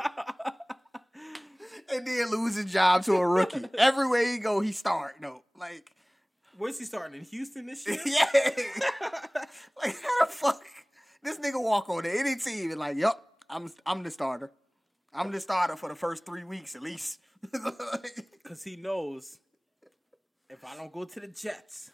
and then lose his job to a rookie. Everywhere he go, he start. No, like, Where's he starting in Houston this year? yeah. like, how the fuck? This nigga walk on to any team and like, yup, I'm I'm the starter. I'm the starter for the first three weeks at least. Because he knows if I don't go to the Jets,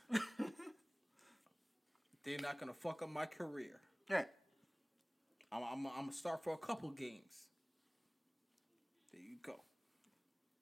they're not gonna fuck up my career. yeah. I'm, I'm, I'm gonna start for a couple games. There you go.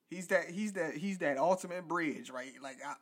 He's that he's that he's that ultimate bridge, right? Like, I,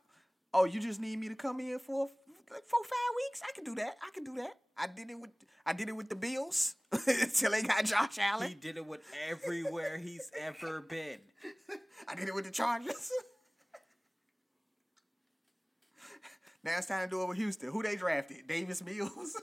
oh, you just need me to come in for like four five weeks? I can do that. I can do that. I did it with I did it with the Bills until they got Josh Allen. He did it with everywhere he's ever been. I did it with the Chargers. now it's time to do it with Houston. Who they drafted? Davis Mills.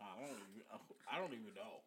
I don't even. I don't even know.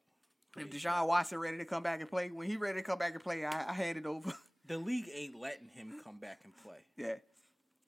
if Deshaun Watson ready to come back and play, when he ready to come back and play, I, I hand it over. The league ain't letting him come back and play. Yeah.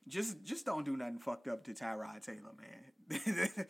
Just just don't do nothing fucked up to Tyrod Taylor, man.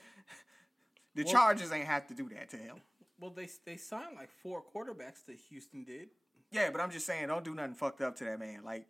the Well- Chargers ain't have to do that to him. Well, they they signed like four quarterbacks that Houston did. Yeah, but I'm just saying, don't do nothing fucked up to that man. Like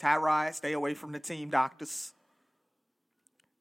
Tyrod, stay away from the team doctors.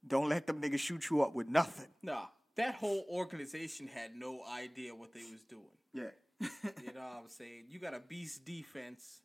Don't let them niggas shoot you up with nothing. Nah, that whole organization had no idea what they was doing. Yeah. You know what I'm saying? You got a beast defense.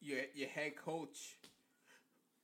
Your your head coach,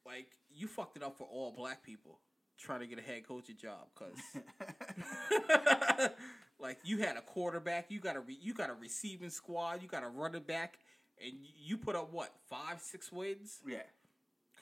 like you fucked it up for all black people trying to get a head coaching job, cause like you had a quarterback, you got a re- you got a receiving squad, you got a running back, and y- you put up what five six wins? yeah.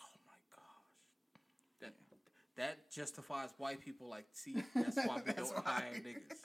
Oh my gosh, that that justifies white people. Like, see, that's why we That's don't why. hire niggas.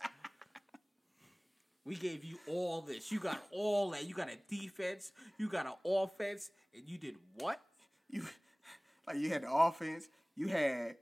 We gave you all this. You got all that. You got a defense. You got an offense, and you did what? You like you had the offense, you had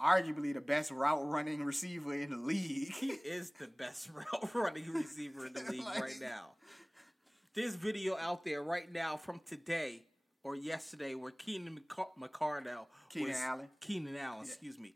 arguably the best route running receiver in the league. He is the best route running receiver in the league Like- right now. This video out there right now from today or yesterday where Keenan McCar- McCardell, Keenan was, Allen. Keenan Allen, excuse me,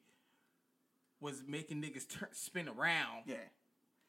was making niggas turn, spin around, yeah.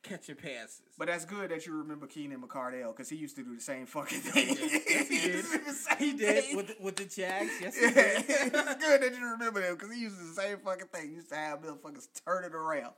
Catching passes. But that's good that you remember Keenan McCardell because he used to do the same fucking thing. yes, he did. used to do the same He did thing. with the, with the Jags. Yes, he Yeah, did. it's good that you remember them because he used to do the same fucking thing. He used to have motherfuckers turn it around.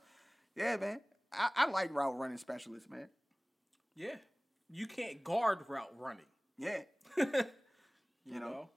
Yeah, man. I, I like route running specialists, man. yeah, you can't guard route running. Yeah. You, You know. know?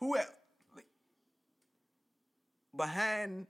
Who else? Behind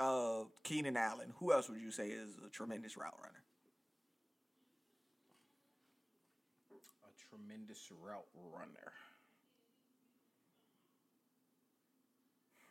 uh, Keenan Allen. Who else would you say is a tremendous route runner? A tremendous route runner.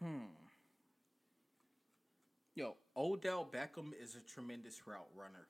Hmm. Yo, Odell Beckham is a tremendous route runner.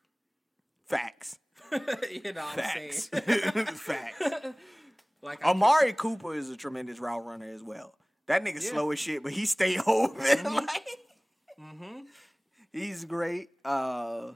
Facts. you know Facts. what I'm saying? Facts. like Amari Cooper is a tremendous route runner as well. That nigga yeah. slow as shit, but he stay open. Mm-hmm. like, He's great. Uh,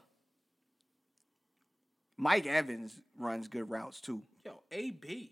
Mike Evans runs good routes too. Yo, AB.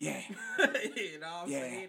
Yeah. you know what I'm Yeah. saying?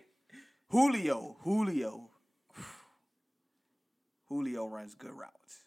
Julio. Julio. Julio runs good routes.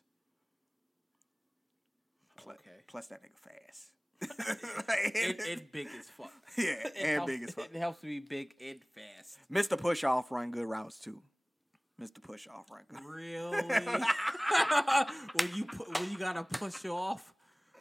Plus, Okay. plus that nigga fast. It, it's big as fuck. yeah, It and helps, big as fuck. It helps to be big and fast. Mr. Push Off run good routes too. Mr. Push Off good. Really? when you pu- when you gotta push off?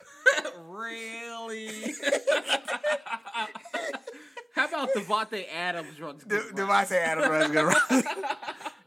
really? How about Davante Adams runs De- good routes? Davante Adams runs good routes.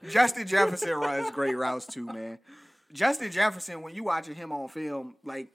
Justin Jefferson runs great routes too, man. Justin Jefferson, when you watching him on film, like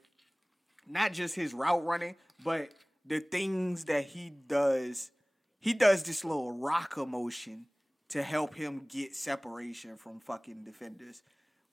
not just his route running, but the things that he does, he does this little rocker motion to help him get separation from fucking defenders,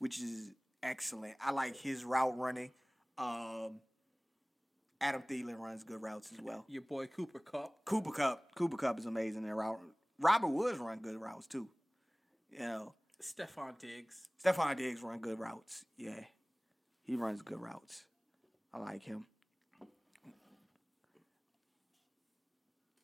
which is excellent. I like his route running. Um, Adam Thielen runs good routes as well. Your boy Cooper Kupp. Cooper Kupp, Cooper Kupp is amazing in route. Robert Woods run good routes too. You know, Stefon Diggs. Stefon Diggs run good routes. Yeah, he runs good routes. I like him.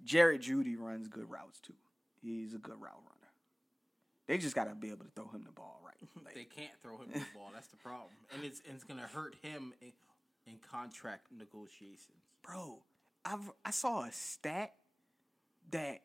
Jerry Jeudy runs good routes too. He's a good route runner. They just gotta be able to throw him the ball right. Like, They can't throw him the ball. That's the problem, and it's and it's gonna hurt him in, in contract negotiations. bro, I've I saw a stat that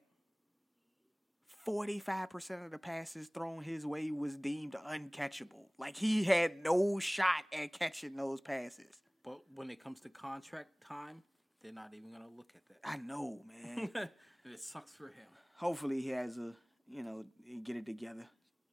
forty five percent of the passes thrown his way was deemed uncatchable. Like he had no shot at catching those passes. But when it comes to contract time, they're not even gonna look at that. I know, man. and it sucks for him. Hopefully he has a you know get it together.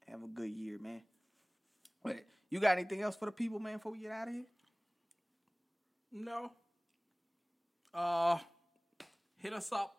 Have a good year, man. But you got anything else for the people, man? Before we get out of here, No. Uh, hit us up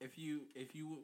if you if you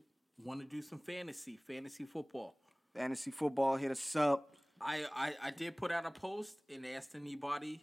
want to do some fantasy fantasy football. fantasy football, hit us up. I, I I did put out a post and asked anybody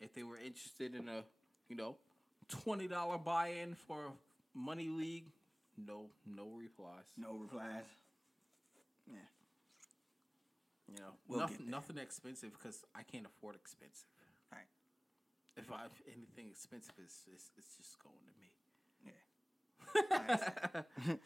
if they were interested in a you know twenty dollar buy in for a money league. No no replies. No replies. You know We'll nothing nothing expensive because I can't afford expensive. Right. If I if anything expensive is it's, it's just going to me. Yeah.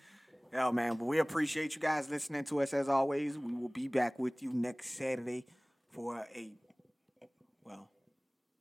Yo, man, but we appreciate you guys listening to us as always. We will be back with you next Saturday for a, well,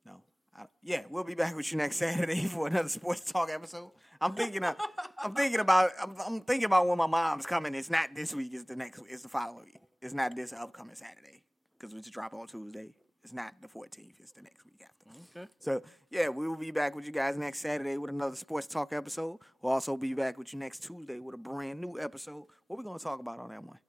no, I, yeah, we'll be back with you next Saturday for another sports talk episode. I'm thinking, of, I'm thinking about, I'm, I'm thinking about when my mom's coming. It's not this week. It's the next. It's the following week. It's not this upcoming Saturday because we just drop on Tuesday. It's not the 14th. It's the next week after. Okay. So yeah, we will be back with you guys next Saturday with another sports talk episode. We'll also be back with you next Tuesday with a brand new episode. What we gonna talk about on that one?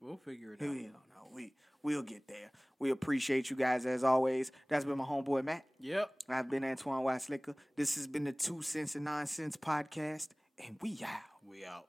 We'll figure it We out. don't know. We we'll get there. We appreciate you guys as always. That's been my homeboy Matt. Yep. I've been Antoine Weisslicker. This has been the Two Cents and Nonsense podcast, and we out. We out.